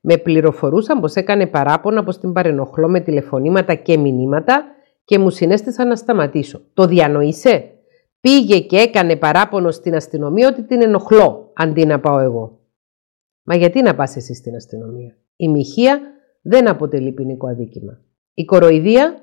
Με πληροφορούσαν πως έκανε παράπονα πως την παρενοχλώ με τηλεφωνήματα και μηνύματα και μου συνέστησαν να σταματήσω. Το διανοείσαι; Πήγε και έκανε παράπονο στην αστυνομία ότι την ενοχλώ, αντί να πάω εγώ. Μα γιατί να πας εσύ στην αστυνομία; Η μοιχεία δεν αποτελεί ποινικό αδίκημα. Η κοροϊδία,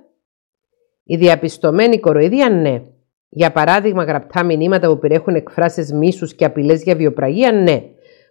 η διαπιστωμένη κοροϊδία, ναι. Για παράδειγμα, γραπτά μηνύματα που περιέχουν εκφράσεις μίσους και απειλές για βιοπραγία, ναι.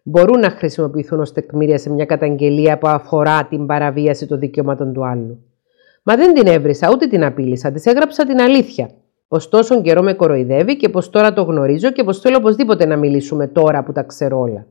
Μπορούν να χρησιμοποιηθούν ως τεκμήρια σε μια καταγγελία που αφορά την παραβίαση των δικαιωμάτων του άλλου. Μα δεν την έβρισα, ούτε την απείλησα. Της έγραψα την αλήθεια. Πως τόσο καιρό με κοροϊδεύει και πως τώρα το γνωρίζω και πως θέλω οπωσδήποτε να μιλήσουμε τώρα που τα ξέρω όλα.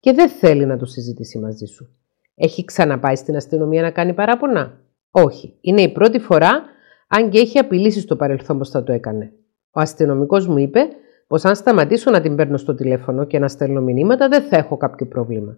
Και δεν θέλει να το συζητήσει μαζί σου. Έχει ξαναπάει στην αστυνομία να κάνει παράπονα; Όχι. Είναι η πρώτη φορά, αν και έχει απειλήσει στο παρελθόν πως θα το έκανε. Ο αστυνομικός μου είπε πως αν σταματήσω να την παίρνω στο τηλέφωνο και να στέλνω μηνύματα, δεν θα έχω κάποιο πρόβλημα.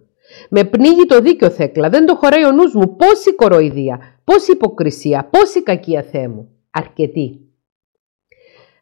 Με πνίγει το δίκιο θέκλα, δεν το χωράει ο νους μου. Πόση κοροϊδία, πόση υποκρισία, πόση κακία Θεέ μου. Αρκετή.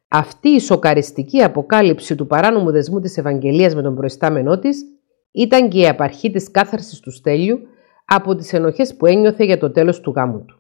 Αυτή η σοκαριστική αποκάλυψη του παράνομου δεσμού της Ευαγγελίας με τον προϊστάμενό της ήταν και η απαρχή της κάθαρσης του Στέλιου από τις ενοχές που ένιωθε για το τέλος του γάμου του.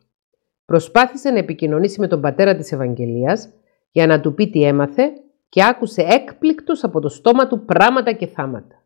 Προσπάθησε να επικοινωνήσει με τον πατέρα της Ευαγγελίας για να του πει τι έμαθε και άκουσε έκπληκτος από το στόμα του πράματα και θάματα.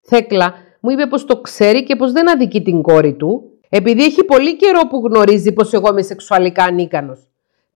Θέκλα μου είπε πως το ξέρει και πως δεν αδικεί την κόρη του, επειδή έχει πολύ καιρό που γνωρίζει πως εγώ είμαι σεξουαλικά ανίκανος.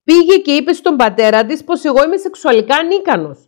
Πήγε και είπε στον πατέρα της πως εγώ είμαι σεξουαλικά ανίκανος.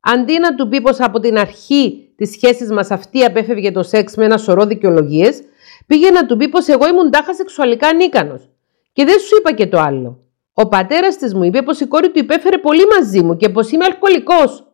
Αντί να του πει πως από την αρχή της σχέσης μας αυτή απέφευγε το σεξ με ένα σωρό δικαιολογίες, πήγε να του πει πως εγώ ήμουν τάχα σεξουαλικά ανίκανος. Και δεν σου είπα και το άλλο. Ο πατέρας της μου είπε πως η κόρη του υπέφερε πολύ μαζί μου και πως είμαι αλκοολικός.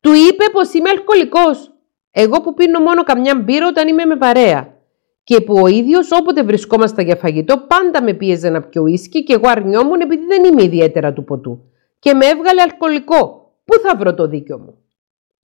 Του είπε πως είμαι αλκοολικός. Εγώ που πίνω μόνο καμιά μπύρα όταν είμαι με παρέα. Και που ο ίδιος όποτε βρισκόμασταν για φαγητό πάντα με πίεζε να πιω ίσκι και εγώ αρνιόμουν επειδή δεν είμαι ιδιαίτερα του ποτού. Και με έβγαλε αλκοολικό. Πού θα βρω το δίκιο μου;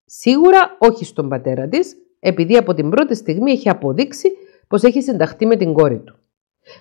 Σίγουρα όχι στον πατέρα της, επειδή από την πρώτη στιγμή έχει αποδείξει πως έχει συνταχθεί με την κόρη του.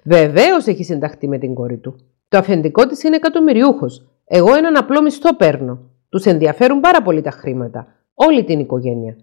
Βεβαίως έχει συνταχθεί με την κόρη του. Το αφεντικό της είναι εκατομμυριούχος. Εγώ έναν απλό μισθό παίρνω. Τους ενδιαφέρουν πάρα πολύ τα χρήματα. Όλη την οικογένεια.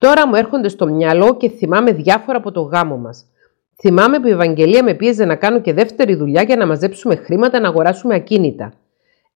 Τώρα μου έρχονται στο μυαλό και θυμάμαι διάφορα από το γάμο μας. Θυμάμαι που η Ευαγγελία με πίεζε να κάνω και δεύτερη δουλειά για να μαζέψουμε χρήματα να αγοράσουμε ακίνητα.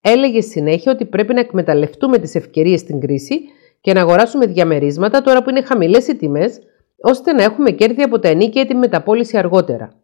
Έλεγε συνέχεια ότι πρέπει να εκμεταλλευτούμε τις ευκαιρίες στην κρίση και να αγοράσουμε διαμερίσματα τώρα που είναι χαμηλές οι τιμές, ώστε να έχουμε κέρδη από τα ενίκια ή τη μεταπόληση αργότερα.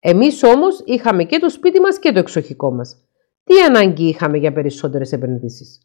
Εμείς όμως είχαμε και το σπίτι μας και το εξοχικό μας. Τι ανάγκη είχαμε για περισσότερες επενδύσεις;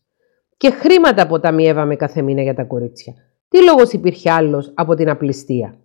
Και χρήματα αποταμιεύαμε κάθε μήνα για τα κορίτσια. Τι λόγος υπήρχε άλλος από την απληστία;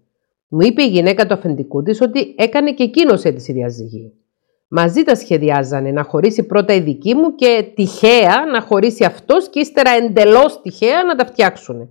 Μου είπε η γυναίκα του αφεντικού της ότι έκανε και εκείνος αίτηση διαζυγίου. Μαζί τα σχεδιάζανε να χωρίσει πρώτα η δική μου και τυχαία να χωρίσει αυτός και ύστερα εντελώς τυχαία να τα φτιάξουν.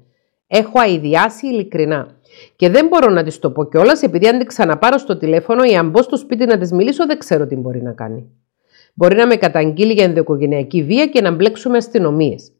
Έχω αειδιάσει ειλικρινά. Και δεν μπορώ να της το πω κιόλας, επειδή αν την ξαναπάρω στο τηλέφωνο ή αν μπω στο σπίτι να της μιλήσω, δεν ξέρω τι μπορεί να κάνει. Μπορεί να με καταγγείλει για ενδοοικογενειακή βία και να μπλέξουμε αστυνομίες.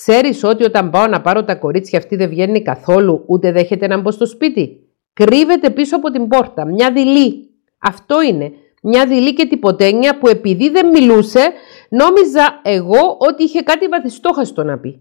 Ξέρεις ότι όταν πάω να πάρω τα κορίτσια αυτή δεν βγαίνει καθόλου, ούτε δέχεται να μπω στο σπίτι; Κρύβεται πίσω από την πόρτα. Μια δειλή. Αυτό είναι. Μια δειλή και τυποτένια που επειδή δεν μιλούσε, νόμιζα εγώ ότι είχε κάτι βαθιστόχαστο να πει.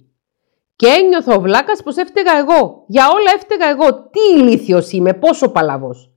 Και ένιωθα ο βλάκας πως έφταιγα εγώ. Για όλα έφταιγα εγώ. Τι ηλίθιος είμαι, πόσο παλαβός.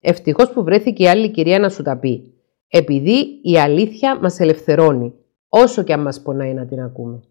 Ευτυχώς που βρέθηκε η άλλη κυρία να σου τα πει. Επειδή η αλήθεια μας ελευθερώνει, όσο και αν μας πονάει να την ακούμε.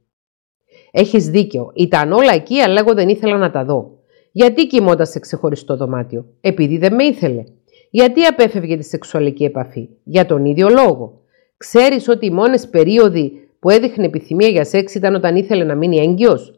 Έχεις δίκιο. Ήταν όλα εκεί, αλλά εγώ δεν ήθελα να τα δω. Γιατί κοιμόταν σε ξεχωριστό δωμάτιο, Επειδή δεν με ήθελε. Γιατί απέφευγε τη σεξουαλική επαφή, Για τον ίδιο λόγο. Ξέρεις ότι οι μόνες περίοδοι που έδειχνε επιθυμία για σεξ ήταν όταν ήθελε να μείνει έγκυος;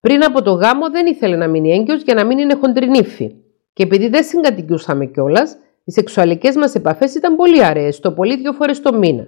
Πριν από το γάμο δεν ήθελε να μείνει έγκυος για να μην είναι χοντρινήφη. Και επειδή δεν συγκατοικιούσαμε κιόλας, οι σεξουαλικές μας επαφές ήταν πολύ αραιές, το πολύ δύο φορές το μήνα.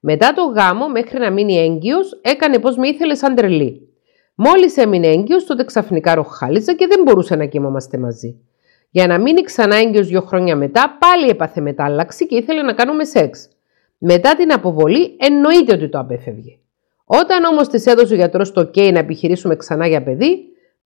Μετά το γάμο, μέχρι να μείνει έγκυος, έκανε πως με ήθελε σαν τρελή. Μόλις έμεινε έγκυος, τότε ξαφνικά ροχάλιζα και δεν μπορούσε να κοιμόμαστε μαζί. Για να μείνει ξανά έγκυος δύο χρόνια μετά, πάλι έπαθε μετάλλαξη και ήθελε να κάνουμε σεξ. Μετά την αποβολή, εννοείται ότι το απέφευγε. Όταν όμως της έδωσε ο γιατρός το OK να επιχειρήσουμε ξανά για παιδί,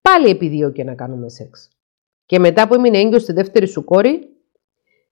πάλι επιδίωκε να κάνουμε σεξ. Και μετά που έμεινε έγκυος στη δεύτερη σου κόρη,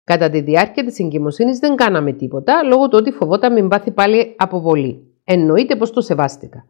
κατά τη διάρκεια της εγκυμοσύνης δεν κάναμε τίποτα λόγω του ότι φοβόταν μην πάθει πάλι αποβολή. Εννοείται πως το σεβάστηκα.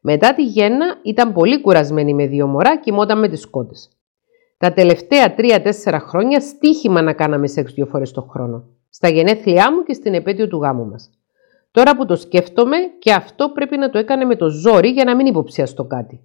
Μετά τη γέννα ήταν πολύ κουρασμένη με δύο μωρά, κοιμόταν με τις κότε. Τα τελευταία τρία-τέσσερα χρόνια στοίχημα να κάναμε σεξ δύο φορές το χρόνο. Στα γενέθλιά μου και στην επέτειο του γάμου μας. Τώρα που το σκέφτομαι, και αυτό πρέπει να το έκανε με το ζόρι για να μην υποψιαστώ κάτι.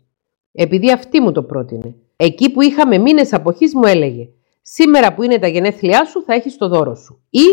Επειδή αυτή μου το πρότεινε. Εκεί που είχαμε μήνες αποχής μου έλεγε: Σήμερα που είναι τα γενέθλιά σου θα έχεις το δώρο σου. Ή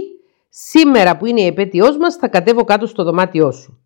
σήμερα που είναι η επέτειός μας θα κατέβω κάτω στο δωμάτιό σου.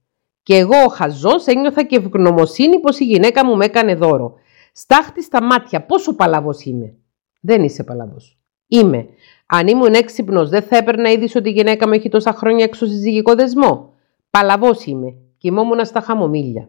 Και εγώ ο χαζός ένιωθα και ευγνωμοσύνη πως η γυναίκα μου με έκανε δώρο. Στάχτη στα μάτια, πόσο παλαβός είμαι. Δεν είσαι παλαβός. Είμαι. Αν ήμουν έξυπνος, δεν θα έπαιρνα είδηση ότι η γυναίκα μου έχει τόσα χρόνια έξω συζυγικό δεσμό. Παλαβός είμαι. Κοιμόμουν στα χαμομήλια.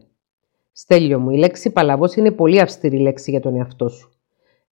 Στέλιο μου, η λέξη παλαβός είναι πολύ αυστηρή λέξη για τον εαυτό σου.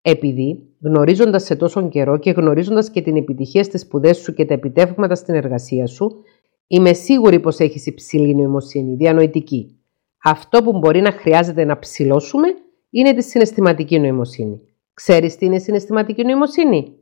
Επειδή, γνωρίζοντας σε τόσο καιρό και γνωρίζοντας και την επιτυχία στις σπουδές σου και τα επιτεύγματα στην εργασία σου, είμαι σίγουρη πως έχεις υψηλή νοημοσύνη, διανοητική. Αυτό που μπορεί να χρειάζεται να ψηλώσουμε είναι τη συναισθηματική νοημοσύνη. Ξέρεις τι είναι συναισθηματική νοημοσύνη;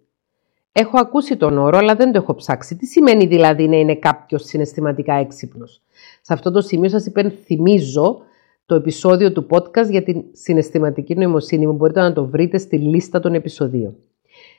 Έχω ακούσει τον όρο, αλλά δεν το έχω ψάξει. Τι σημαίνει δηλαδή να είναι κάποιος συναισθηματικά έξυπνος; Σε αυτό το σημείο σας υπενθυμίζω το επεισόδιο του podcast για την συναισθηματική νοημοσύνη μου. Μπορείτε να το βρείτε στη λίστα των επεισοδίων.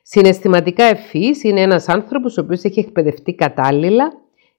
Συναισθηματικά ευφύ είναι ένας άνθρωπος ο οποίος έχει εκπαιδευτεί κατάλληλα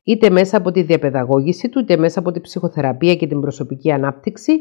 είτε μέσα από τη διαπαιδαγώγηση του, είτε μέσα από τη ψυχοθεραπεία και την προσωπική ανάπτυξη,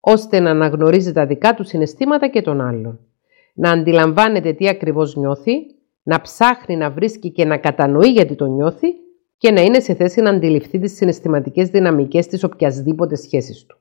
ώστε να αναγνωρίζει τα δικά του συναισθήματα και των άλλων. Να αντιλαμβάνεται τι ακριβώς νιώθει, να ψάχνει να βρίσκει και να κατανοεί γιατί το νιώθει και να είναι σε θέση να αντιληφθεί τις συναισθηματικές δυναμικές της οποιασδήποτε σχέσης του.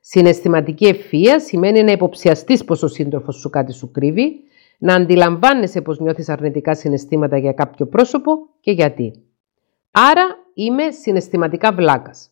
Συναισθηματική ευθεία σημαίνει να υποψιαστείς πως ο σύντροφος σου κάτι σου κρύβει, να αντιλαμβάνεσαι πως νιώθεις αρνητικά συναισθήματα για κάποιο πρόσωπο και γιατί. Άρα είμαι συναισθηματικά βλάκας.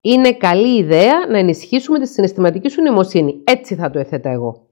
Είναι καλή ιδέα να ενισχύσουμε τη συναισθηματική σου νοημοσύνη. Έτσι θα το έθετα εγώ.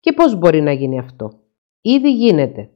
Και πώς μπορεί να γίνει αυτό; Ήδη γίνεται.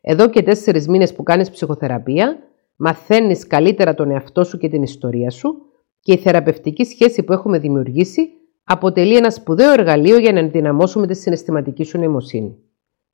Εδώ και τέσσερις μήνες που κάνεις ψυχοθεραπεία, μαθαίνεις καλύτερα τον εαυτό σου και την ιστορία σου και η θεραπευτική σχέση που έχουμε δημιουργήσει αποτελεί ένα σπουδαίο εργαλείο για να ενδυναμώσουμε τη συναισθηματική σου νοημοσύνη.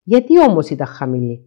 Γιατί όμως ήταν χαμηλή;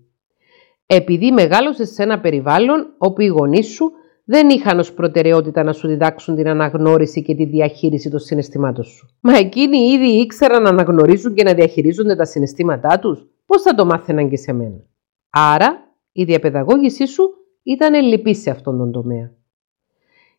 Επειδή μεγάλωσες σε ένα περιβάλλον όπου οι γονείς σου δεν είχαν ως προτεραιότητα να σου διδάξουν την αναγνώριση και τη διαχείριση των συναισθημάτων σου. Μα εκείνοι ήδη ήξεραν να αναγνωρίζουν και να διαχειρίζονται τα συναισθήματά τους. Πώς θα το μάθαιναν και σε μένα. Άρα, η διαπαιδαγώγησή σου ήταν ελλειπή σε αυτόν τον τομέα.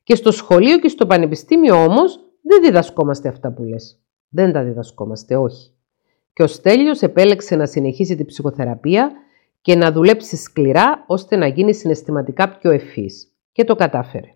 Και στο σχολείο και στο πανεπιστήμιο όμως δεν διδασκόμαστε αυτά που λες. Δεν τα διδασκόμαστε, όχι. Και ο Στέλιος επέλεξε να συνεχίσει την ψυχοθεραπεία και να δουλέψει σκληρά ώστε να γίνει συναισθηματικά πιο ευφύς. Και το κατάφερε.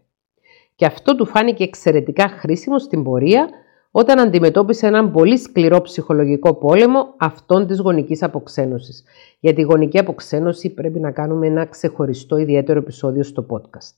Και αυτό του φάνηκε εξαιρετικά χρήσιμο στην πορεία όταν αντιμετώπισε έναν πολύ σκληρό ψυχολογικό πόλεμο αυτών της γονικής αποξένωσης. Για τη γονική αποξένωση πρέπει να κάνουμε ένα ξεχωριστό ιδιαίτερο επεισόδιο στο podcast.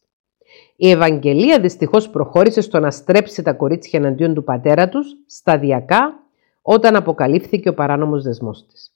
Η Ευαγγελία δυστυχώς προχώρησε στο να στρέψει τα κορίτσια εναντίον του πατέρα τους σταδιακά όταν αποκαλύφθηκε ο παράνομος δεσμός της.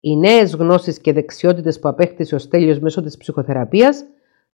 Οι νέες γνώσεις και δεξιότητες που απέκτησε ο Στέλιος μέσω της ψυχοθεραπείας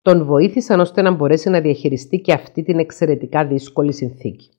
τον βοήθησαν ώστε να μπορέσει να διαχειριστεί και αυτή την εξαιρετικά δύσκολη συνθήκη.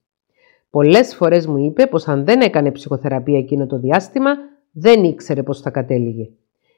Πολλές φορές μου είπε πως αν δεν έκανε ψυχοθεραπεία εκείνο το διάστημα, δεν ήξερε πως θα κατέληγε.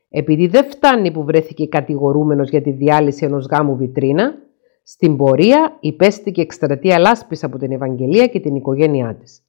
Επειδή δεν φτάνει που βρέθηκε κατηγορούμενος για τη διάλυση ενός γάμου βιτρίνα, στην πορεία υπέστηκε εκστρατεία λάσπης από την Ευαγγελία και την οικογένειά της.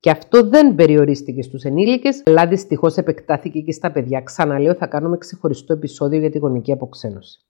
Και αυτό δεν περιορίστηκε στους ενήλικες, αλλά δυστυχώς επεκτάθηκε και στα παιδιά. Ξαναλέω, θα κάνουμε ξεχωριστό επεισόδιο για τη γονική αποξένωση.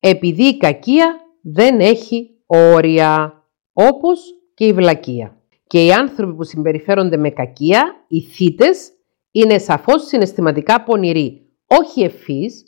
Επειδή η κακία δεν έχει όρια, όπως και η βλακεία. Και οι άνθρωποι που συμπεριφέρονται με κακία, οι θύτες, είναι σαφώς συναισθηματικά πονηροί, όχι ευφύς,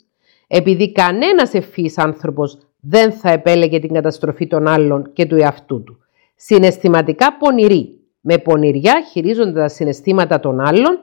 επειδή κανένας ευφύς άνθρωπος δεν θα επέλεγε την καταστροφή των άλλων και του εαυτού του. Συναισθηματικά πονηροί, με πονηριά χειρίζονται τα συναισθήματα των άλλων,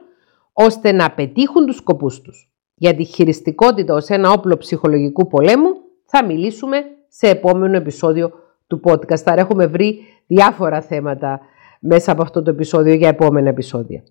ώστε να πετύχουν τους σκοπούς τους. Για τη χειριστικότητα ως ένα όπλο ψυχολογικού πολέμου θα μιλήσουμε σε επόμενο επεισόδιο του podcast. Θα έχουμε βρει διάφορα θέματα μέσα από αυτό το επεισόδιο για επόμενα επεισόδια.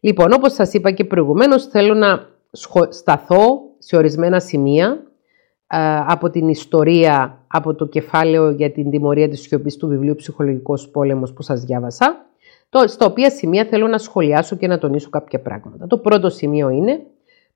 Λοιπόν, όπως σας είπα και προηγουμένως, θέλω να σταθώ σε ορισμένα σημεία από την ιστορία, από το κεφάλαιο για την τιμωρία της σιωπής του βιβλίου «Ψυχολογικός πόλεμος» που σας διάβασα, στα οποία σημεία θέλω να σχολιάσω και να τονίσω κάποια πράγματα. Το πρώτο σημείο είναι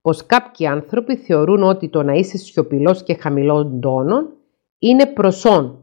πως κάποιοι άνθρωποι θεωρούν ότι το να είσαι σιωπηλός και χαμηλών τόνων είναι προσόν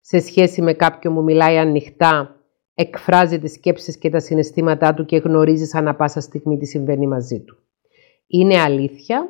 σε σχέση με κάποιον που μιλάει ανοιχτά, εκφράζει τις σκέψεις και τα συναισθήματά του και γνωρίζεις ανα πάσα στιγμή τι συμβαίνει μαζί του. Είναι αλήθεια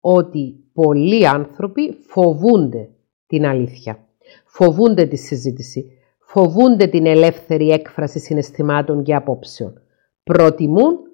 ότι πολλοί άνθρωποι φοβούνται την αλήθεια, φοβούνται τη συζήτηση, φοβούνται την ελεύθερη έκφραση συναισθημάτων και απόψεων. Προτιμούν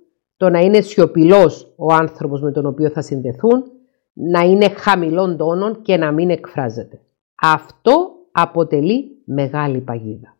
το να είναι σιωπηλός ο άνθρωπος με τον οποίο θα συνδεθούν, να είναι χαμηλών τόνων και να μην εκφράζεται. Αυτό αποτελεί μεγάλη παγίδα.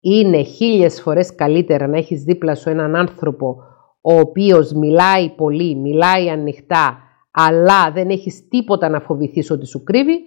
Είναι χίλιες φορές καλύτερα να έχεις δίπλα σου έναν άνθρωπο ο οποίος μιλάει πολύ, μιλάει ανοιχτά, αλλά δεν έχεις τίποτα να φοβηθείς ότι σου κρύβει,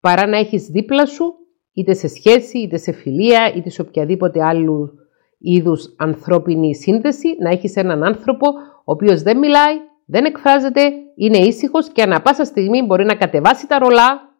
παρά να έχεις δίπλα σου, είτε σε σχέση, είτε σε φιλία, είτε σε οποιαδήποτε άλλου είδους ανθρώπινη σύνδεση, να έχεις έναν άνθρωπο ο οποίος δεν μιλάει, δεν εκφράζεται, είναι ήσυχος και ανα πάσα στιγμή μπορεί να κατεβάσει τα ρολά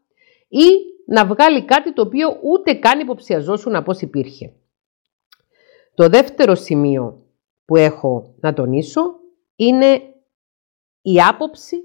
ή να βγάλει κάτι το οποίο ούτε καν υποψιαζόσουν να πώς υπήρχε. Το δεύτερο σημείο που έχω να τονίσω είναι η άποψη,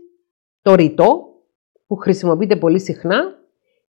το ρητό, που χρησιμοποιείται πολύ συχνά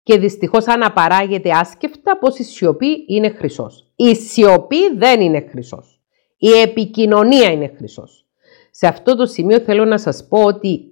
και δυστυχώς αναπαράγεται άσκεφτα πως η σιωπή είναι χρυσός. Η σιωπή δεν είναι χρυσός. Η επικοινωνία είναι χρυσός. Σε αυτό το σημείο θέλω να σας πω ότι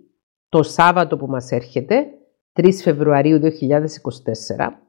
το Σάββατο που μας έρχεται, 3 Φεβρουαρίου 2024,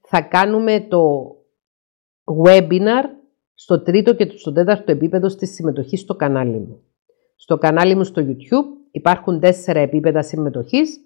θα κάνουμε το webinar στο τρίτο και στο τέταρτο επίπεδο στη συμμετοχής στο κανάλι μου. Στο κανάλι μου στο YouTube υπάρχουν τέσσερα επίπεδα συμμετοχής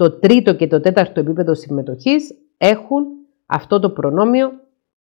το τρίτο και το τέταρτο επίπεδο συμμετοχής έχουν αυτό το προνόμιο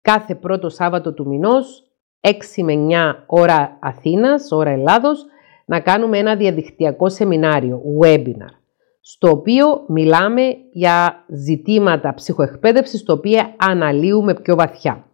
κάθε πρώτο Σάββατο του μηνός, 6 με 9 ώρα Αθήνας, ώρα Ελλάδος, να κάνουμε ένα διαδικτυακό σεμινάριο, webinar, στο οποίο μιλάμε για ζητήματα ψυχοεκπαίδευσης, το οποίο αναλύουμε πιο βαθιά.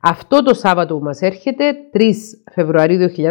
Αυτό το Σάββατο που μας έρχεται, 3 Φεβρουαρίου 2024,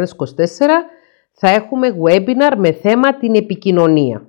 θα έχουμε webinar με θέμα την επικοινωνία.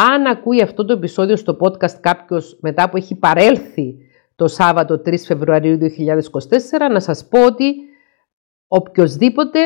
Αν ακούει αυτό το επεισόδιο στο podcast κάποιος μετά που έχει παρέλθει το Σάββατο 3 Φεβρουαρίου 2024, να σας πω ότι οποιοδήποτε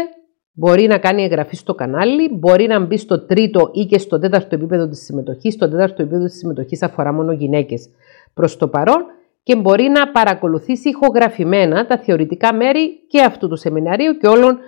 μπορεί να κάνει εγγραφή στο κανάλι, μπορεί να μπει στο τρίτο ή και στο τέταρτο επίπεδο της συμμετοχής. Το τέταρτο επίπεδο της συμμετοχής αφορά μόνο γυναίκες προς το παρόν και μπορεί να παρακολουθήσει ηχογραφημένα τα θεωρητικά μέρη και αυτού του σεμιναρίου και όλων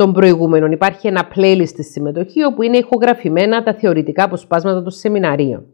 των προηγούμενων. Υπάρχει ένα playlist στη συμμετοχή όπου είναι ηχογραφημένα τα θεωρητικά αποσπάσματα των σεμιναρίων.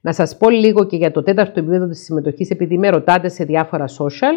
Να σας πω λίγο και για το τέταρτο επίπεδο της συμμετοχής επειδή με ρωτάτε σε διάφορα social.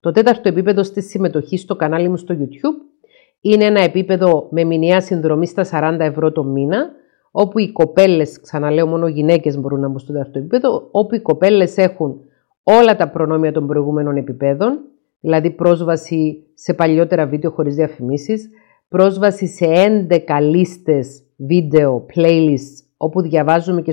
Το τέταρτο επίπεδο στη συμμετοχή στο κανάλι μου στο YouTube είναι ένα επίπεδο με μηνιαία συνδρομή στα 40 ευρώ το μήνα όπου οι κοπέλες, ξαναλέω μόνο γυναίκες μπορούν να μπουν στο τέταρτο επίπεδο, όπου οι κοπέλες έχουν όλα τα προνόμια των προηγούμενων επιπέδων, δηλαδή πρόσβαση σε παλιότερα βίντεο χωρίς διαφημίσεις, πρόσβαση σε 11 λίστες βίντεο, playlists, όπου διαβάζουμε και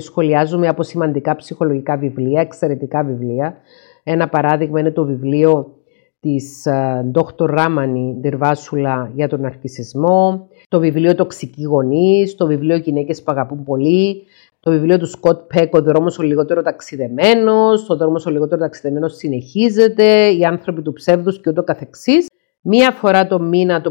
σχολιάζουμε από σημαντικά ψυχολογικά βιβλία, εξαιρετικά βιβλία. Ένα παράδειγμα είναι το βιβλίο της Dr. Ράμανη Ντερβάσουλα για τον αρκισισμό, το βιβλίο «Τοξική γονείς», το βιβλίο «Γυναίκες που αγαπούν πολύ», το βιβλίο του Σκοτ Πέκ, ο δρόμος ο λιγότερο ταξιδεμένος, ο δρόμος ο λιγότερο ταξιδεμένος συνεχίζεται, οι άνθρωποι του ψεύδους και ούτω καθεξής. Μία φορά το μήνα, το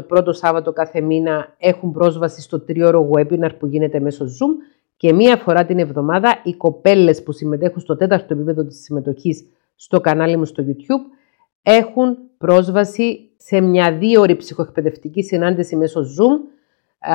πρώτο Σάββατο κάθε μήνα, έχουν πρόσβαση στο τρίωρο webinar που γίνεται μέσω Zoom και μία φορά την εβδομάδα οι κοπέλες που συμμετέχουν στο τέταρτο επίπεδο της συμμετοχής στο κανάλι μου στο YouTube έχουν πρόσβαση σε μια δύο ώρη ψυχοεκπαιδευτική συνάντηση μέσω Zoom.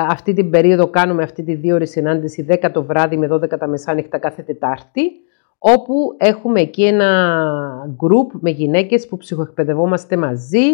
Αυτή την περίοδο κάνουμε αυτή τη δύο ώρη συνάντηση 10 το βράδυ με 12 τα μεσάνυχτα κάθε Τετάρτη, όπου έχουμε εκεί ένα group με γυναίκες που ψυχοεκπαιδευόμαστε μαζί.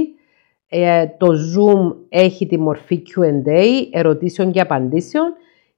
Ε, το Zoom έχει τη μορφή Q&A, ερωτήσεων και απαντήσεων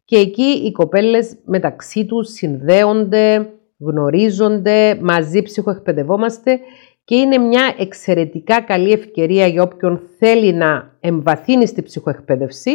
και εκεί οι κοπέλες μεταξύ τους συνδέονται, γνωρίζονται, μαζί ψυχοεκπαιδευόμαστε και είναι μια εξαιρετικά καλή ευκαιρία για όποιον θέλει να εμβαθύνει στη ψυχοεκπαίδευση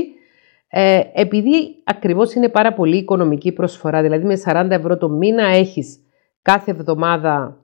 ε, επειδή ακριβώς είναι πάρα πολύ οικονομική προσφορά. Δηλαδή με 40 ευρώ το μήνα έχεις κάθε εβδομάδα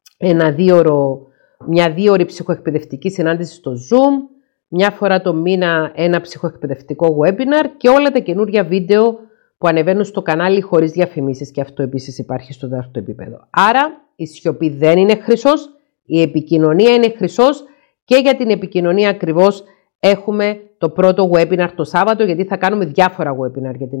ένα δίωρο, μια δύο ώρη ψυχοεκπαιδευτική συνάντηση στο Zoom, μια φορά το μήνα ένα ψυχοεκπαιδευτικό webinar και όλα τα καινούργια βίντεο που ανεβαίνουν στο κανάλι χωρίς διαφημίσεις και αυτό επίσης υπάρχει στο δεύτερο επίπεδο. Άρα η σιωπή δεν είναι χρυσός, η επικοινωνία είναι χρυσός και για την επικοινωνία ακριβώς έχουμε το πρώτο webinar το Σάββατο, γιατί θα κάνουμε διάφορα webinar για την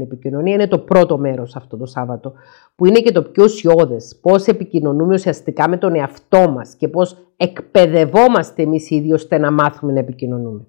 επικοινωνία. Είναι το πρώτο μέρος αυτό το Σάββατο, που είναι και το πιο ουσιώδες. Πώς επικοινωνούμε ουσιαστικά με τον εαυτό μας και πώς εκπαιδευόμαστε εμείς οι ίδιοι ώστε να μάθουμε να επικοινωνούμε.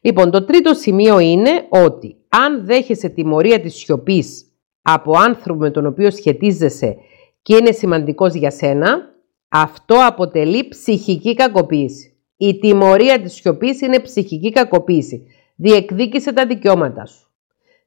Λοιπόν, το τρίτο σημείο είναι ότι αν δέχεσαι τιμωρία της σιωπής από άνθρωπο με τον οποίο σχετίζεσαι και είναι σημαντικός για σένα, αυτό αποτελεί ψυχική κακοποίηση. Η τιμωρία της σιωπής είναι ψυχική κακοποίηση. Διεκδίκησε τα δικαιώματα σου.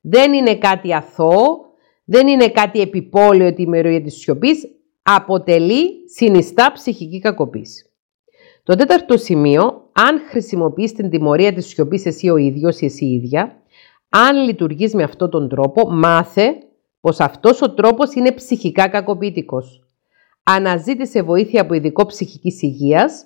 Δεν είναι κάτι αθώο, δεν είναι κάτι επιπόλαιο η τιμωρία της σιωπής, αποτελεί συνιστά ψυχική κακοποίηση. Το τέταρτο σημείο, αν χρησιμοποιείς την τιμωρία της σιωπής εσύ ο ίδιος ή εσύ η ίδια, αν λειτουργείς με αυτόν τον τρόπο, μάθε πως αυτός ο τρόπος είναι ψυχικά κακοποιητικός. Αναζήτησε βοήθεια από ειδικό ψυχικής υγείας,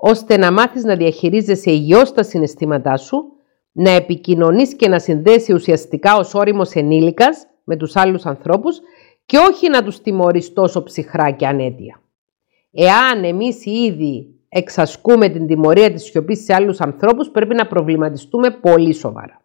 ώστε να μάθεις να διαχειρίζεσαι υγιώς τα συναισθήματά σου, να επικοινωνείς και να συνδέσει ουσιαστικά ως όριμος ενήλικας με τους άλλους ανθρώπους και όχι να τους τιμωρείς τόσο ψυχρά και ανέτεια. Εάν εμείς ήδη εξασκούμε την τιμωρία της σιωπής σε άλλους ανθρώπους, πρέπει να προβληματιστούμε πολύ σοβαρά.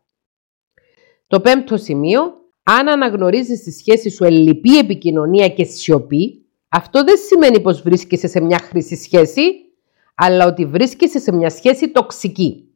Το πέμπτο σημείο, αν αναγνωρίζεις τη σχέση σου ελλειπή επικοινωνία και σιωπή, αυτό δεν σημαίνει πως βρίσκεσαι σε μια χρήση σχέση, αλλά ότι βρίσκεσαι σε μια σχέση τοξική.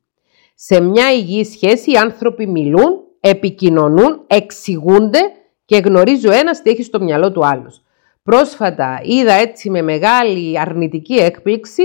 Σε μια υγιή σχέση οι άνθρωποι μιλούν, επικοινωνούν, εξηγούνται και γνωρίζει ο ένας τι έχει στο μυαλό του άλλος. Πρόσφατα είδα έτσι με μεγάλη αρνητική έκπληξη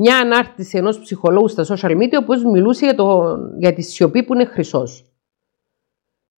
μια ανάρτηση ενός ψυχολόγου στα social media, ο οποίος μιλούσε για, το, για τη σιωπή που είναι χρυσός.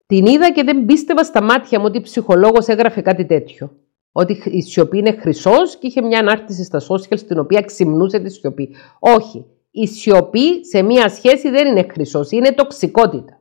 Την είδα και δεν πίστευα στα μάτια μου ότι η ψυχολόγος έγραφε κάτι τέτοιο. Ότι η σιωπή είναι χρυσός και είχε μια ανάρτηση στα social στην οποία ξυμνούσε τη σιωπή. Όχι. Η σιωπή σε μια σχέση δεν είναι χρυσός, είναι τοξικότητα.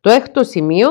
Το έκτο σημείο,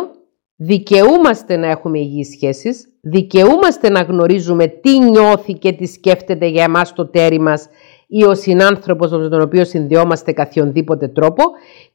δικαιούμαστε να έχουμε υγιείς σχέσεις, δικαιούμαστε να γνωρίζουμε τι νιώθει και τι σκέφτεται για εμάς το τέρι μας ή ο συνάνθρωπος με τον οποίο συνδυόμαστε καθιονδήποτε τρόπο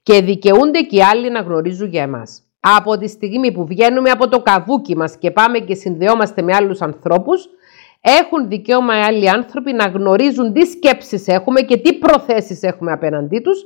και δικαιούνται και οι άλλοι να γνωρίζουν για εμάς. Από τη στιγμή που βγαίνουμε από το καβούκι μας και πάμε και συνδεόμαστε με άλλους ανθρώπους, έχουν δικαίωμα οι άλλοι άνθρωποι να γνωρίζουν τι σκέψεις έχουμε και τι προθέσεις έχουμε απέναντί τους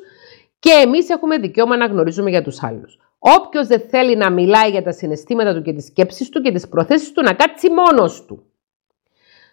και εμείς έχουμε δικαίωμα να γνωρίζουμε για τους άλλους. Όποιος δεν θέλει να μιλάει για τα συναισθήματα του και τις σκέψεις του και τις προθέσεις του, να κάτσει μόνος του.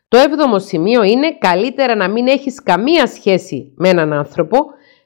Το έβδομο σημείο είναι καλύτερα να μην έχεις καμία σχέση με έναν άνθρωπο,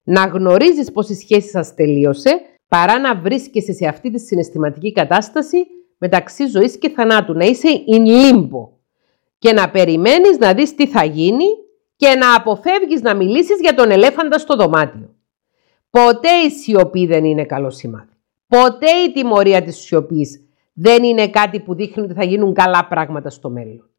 να γνωρίζεις πως η σχέση σας τελείωσε, παρά να βρίσκεσαι σε αυτή τη συναισθηματική κατάσταση μεταξύ ζωής και θανάτου, να είσαι in limbo και να περιμένεις να δεις τι θα γίνει και να αποφεύγεις να μιλήσεις για τον ελέφαντα στο δωμάτιο. Ποτέ η σιωπή δεν είναι καλό σημάδι. Ποτέ η τιμωρία της σιωπής δεν είναι κάτι που δείχνει ότι θα γίνουν καλά πράγματα στο μέλλον.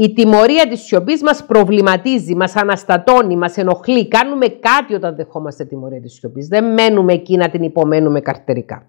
Η τιμωρία της σιωπής μας προβληματίζει, μας αναστατώνει, μας ενοχλεί. Κάνουμε κάτι όταν δεχόμαστε τιμωρία της σιωπής. Δεν μένουμε εκεί να την υπομένουμε καρτερικά.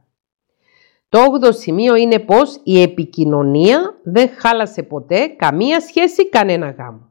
Το 8ο σημείο είναι πως η επικοινωνία δεν χάλασε ποτέ καμία σχέση, κανένα γάμο.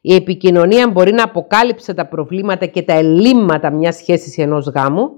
Η επικοινωνία μπορεί να αποκάλυψε τα προβλήματα και τα ελλείμματα μιας σχέσης ενός γάμου,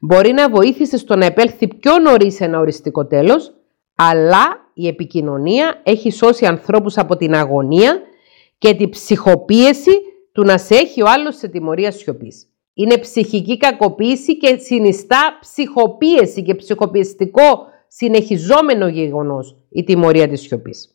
μπορεί να βοήθησε στο να επέλθει πιο νωρίς ένα οριστικό τέλος, αλλά η επικοινωνία έχει σώσει ανθρώπους από την αγωνία και την ψυχοποίηση του να σε έχει ο άλλος σε τιμωρία σιωπής. Είναι ψυχική κακοποίηση και συνιστά ψυχοποίηση και ψυχοπιεστικό συνεχιζόμενο γεγονός η τιμωρία της σιωπής.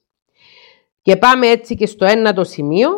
Και πάμε έτσι και στο ένατο σημείο.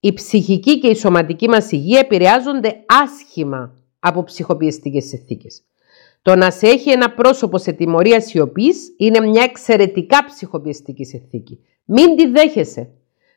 Η ψυχική και η σωματική μας υγεία επηρεάζονται άσχημα από ψυχοπιεστικές συνθήκες. Το να σε έχει ένα πρόσωπο σε τιμωρία σιωπής είναι μια εξαιρετικά ψυχοπιεστική συνθήκη. Μην τη δέχεσαι.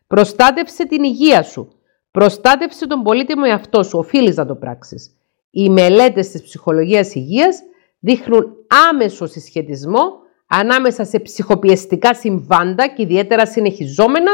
Προστάτευσε την υγεία σου. Προστάτευσε τον πολύτιμο εαυτό σου. Οφείλεις να το πράξεις. Οι μελέτες της ψυχολογίας υγείας δείχνουν άμεσο συσχετισμό ανάμεσα σε ψυχοπιεστικά συμβάντα και ιδιαίτερα συνεχιζόμενα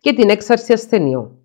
και την έξαρση ασθενειών.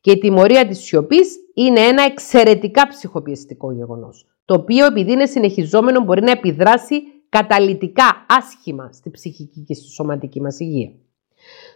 Και η τιμωρία της σιωπής είναι ένα εξαιρετικά ψυχοπιεστικό γεγονός, το οποίο επειδή είναι συνεχιζόμενο μπορεί να επιδράσει καταλυτικά άσχημα στη ψυχική και στη σωματική μας υγεία.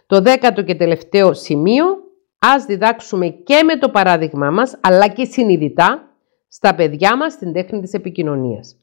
Το δέκατο και τελευταίο σημείο, ας διδάξουμε και με το παράδειγμά μας, αλλά και συνειδητά, στα παιδιά μας την τέχνη της επικοινωνίας.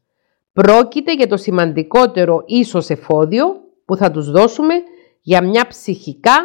Πρόκειται για το σημαντικότερο ίσως εφόδιο που θα τους δώσουμε για μια ψυχικά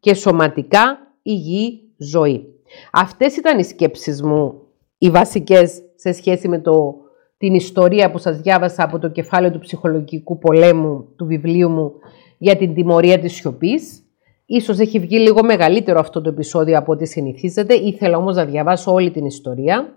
και σωματικά υγιή ζωή. Αυτές ήταν οι σκέψεις μου, οι βασικές σε σχέση με το, την ιστορία που σας διάβασα από το κεφάλαιο του ψυχολογικού πολέμου του βιβλίου μου για την τιμωρία της σιωπής. Ίσως έχει βγει λίγο μεγαλύτερο αυτό το επεισόδιο από ό,τι συνηθίζετε. Ήθελα όμως να διαβάσω όλη την ιστορία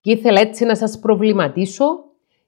και ήθελα έτσι να σας προβληματίσω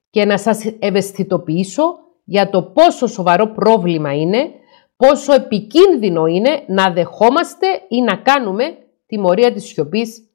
και να σας ευαισθητοποιήσω για το πόσο σοβαρό πρόβλημα είναι, πόσο επικίνδυνο είναι να δεχόμαστε ή να κάνουμε τιμωρία της σιωπής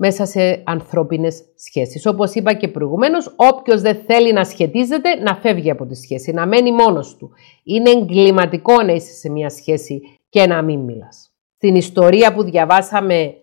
μέσα σε ανθρώπινες σχέσεις. Όπως είπα και προηγουμένως, όποιος δεν θέλει να σχετίζεται, να φεύγει από τη σχέση, να μένει μόνος του. Είναι εγκληματικό να είσαι σε μια σχέση και να μην μιλάς. Στην ιστορία που διαβάσαμε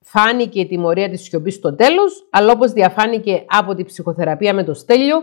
φάνηκε η τιμωρία της σιωπής στο τέλος, αλλά όπως διαφάνηκε από τη ψυχοθεραπεία με το στέλιο,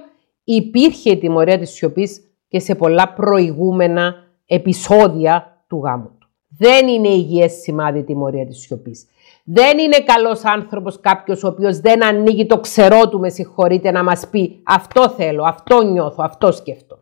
υπήρχε η τιμωρία της σιωπής και σε πολλά προηγούμενα επεισόδια του γάμου του. Δεν είναι υγιές σημάδι η τιμωρία της σιωπής. Δεν είναι καλός άνθρωπος κάποιος ο οποίος δεν ανοίγει το ξερό του, με συγχωρείτε, να μας πει αυτό θέλω, αυτό νιώθω, αυτό σκέφτομαι.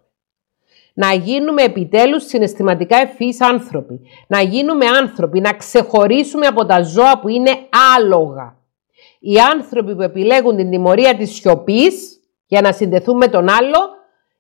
Να γίνουμε επιτέλους συναισθηματικά ευφύς άνθρωποι. Να γίνουμε άνθρωποι, να ξεχωρίσουμε από τα ζώα που είναι άλογα. Οι άνθρωποι που επιλέγουν την τιμωρία της σιωπής για να συνδεθούν με τον άλλο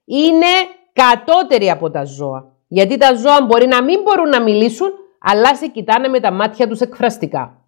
είναι κατώτεροι από τα ζώα. Γιατί τα ζώα μπορεί να μην μπορούν να μιλήσουν, αλλά σε κοιτάνε με τα μάτια τους εκφραστικά.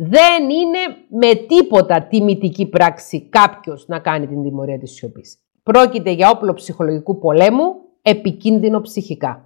Δεν είναι με τίποτα τιμητική πράξη κάποιος να κάνει την τιμωρία της σιωπής. Πρόκειται για όπλο ψυχολογικού πολέμου, επικίνδυνο ψυχικά.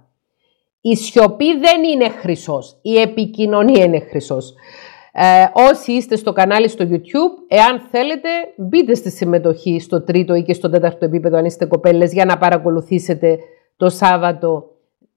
Η σιωπή δεν είναι χρυσός, η επικοινωνία είναι χρυσός. Ε, όσοι είστε στο κανάλι στο YouTube, εάν θέλετε μπείτε στη συμμετοχή στο τρίτο ή και στο τέταρτο επίπεδο αν είστε κοπέλες για να παρακολουθήσετε το Σάββατο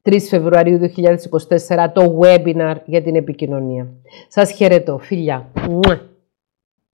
3 Φεβρουαρίου 2024 το webinar για την επικοινωνία. Σας χαιρετώ. Φιλιά.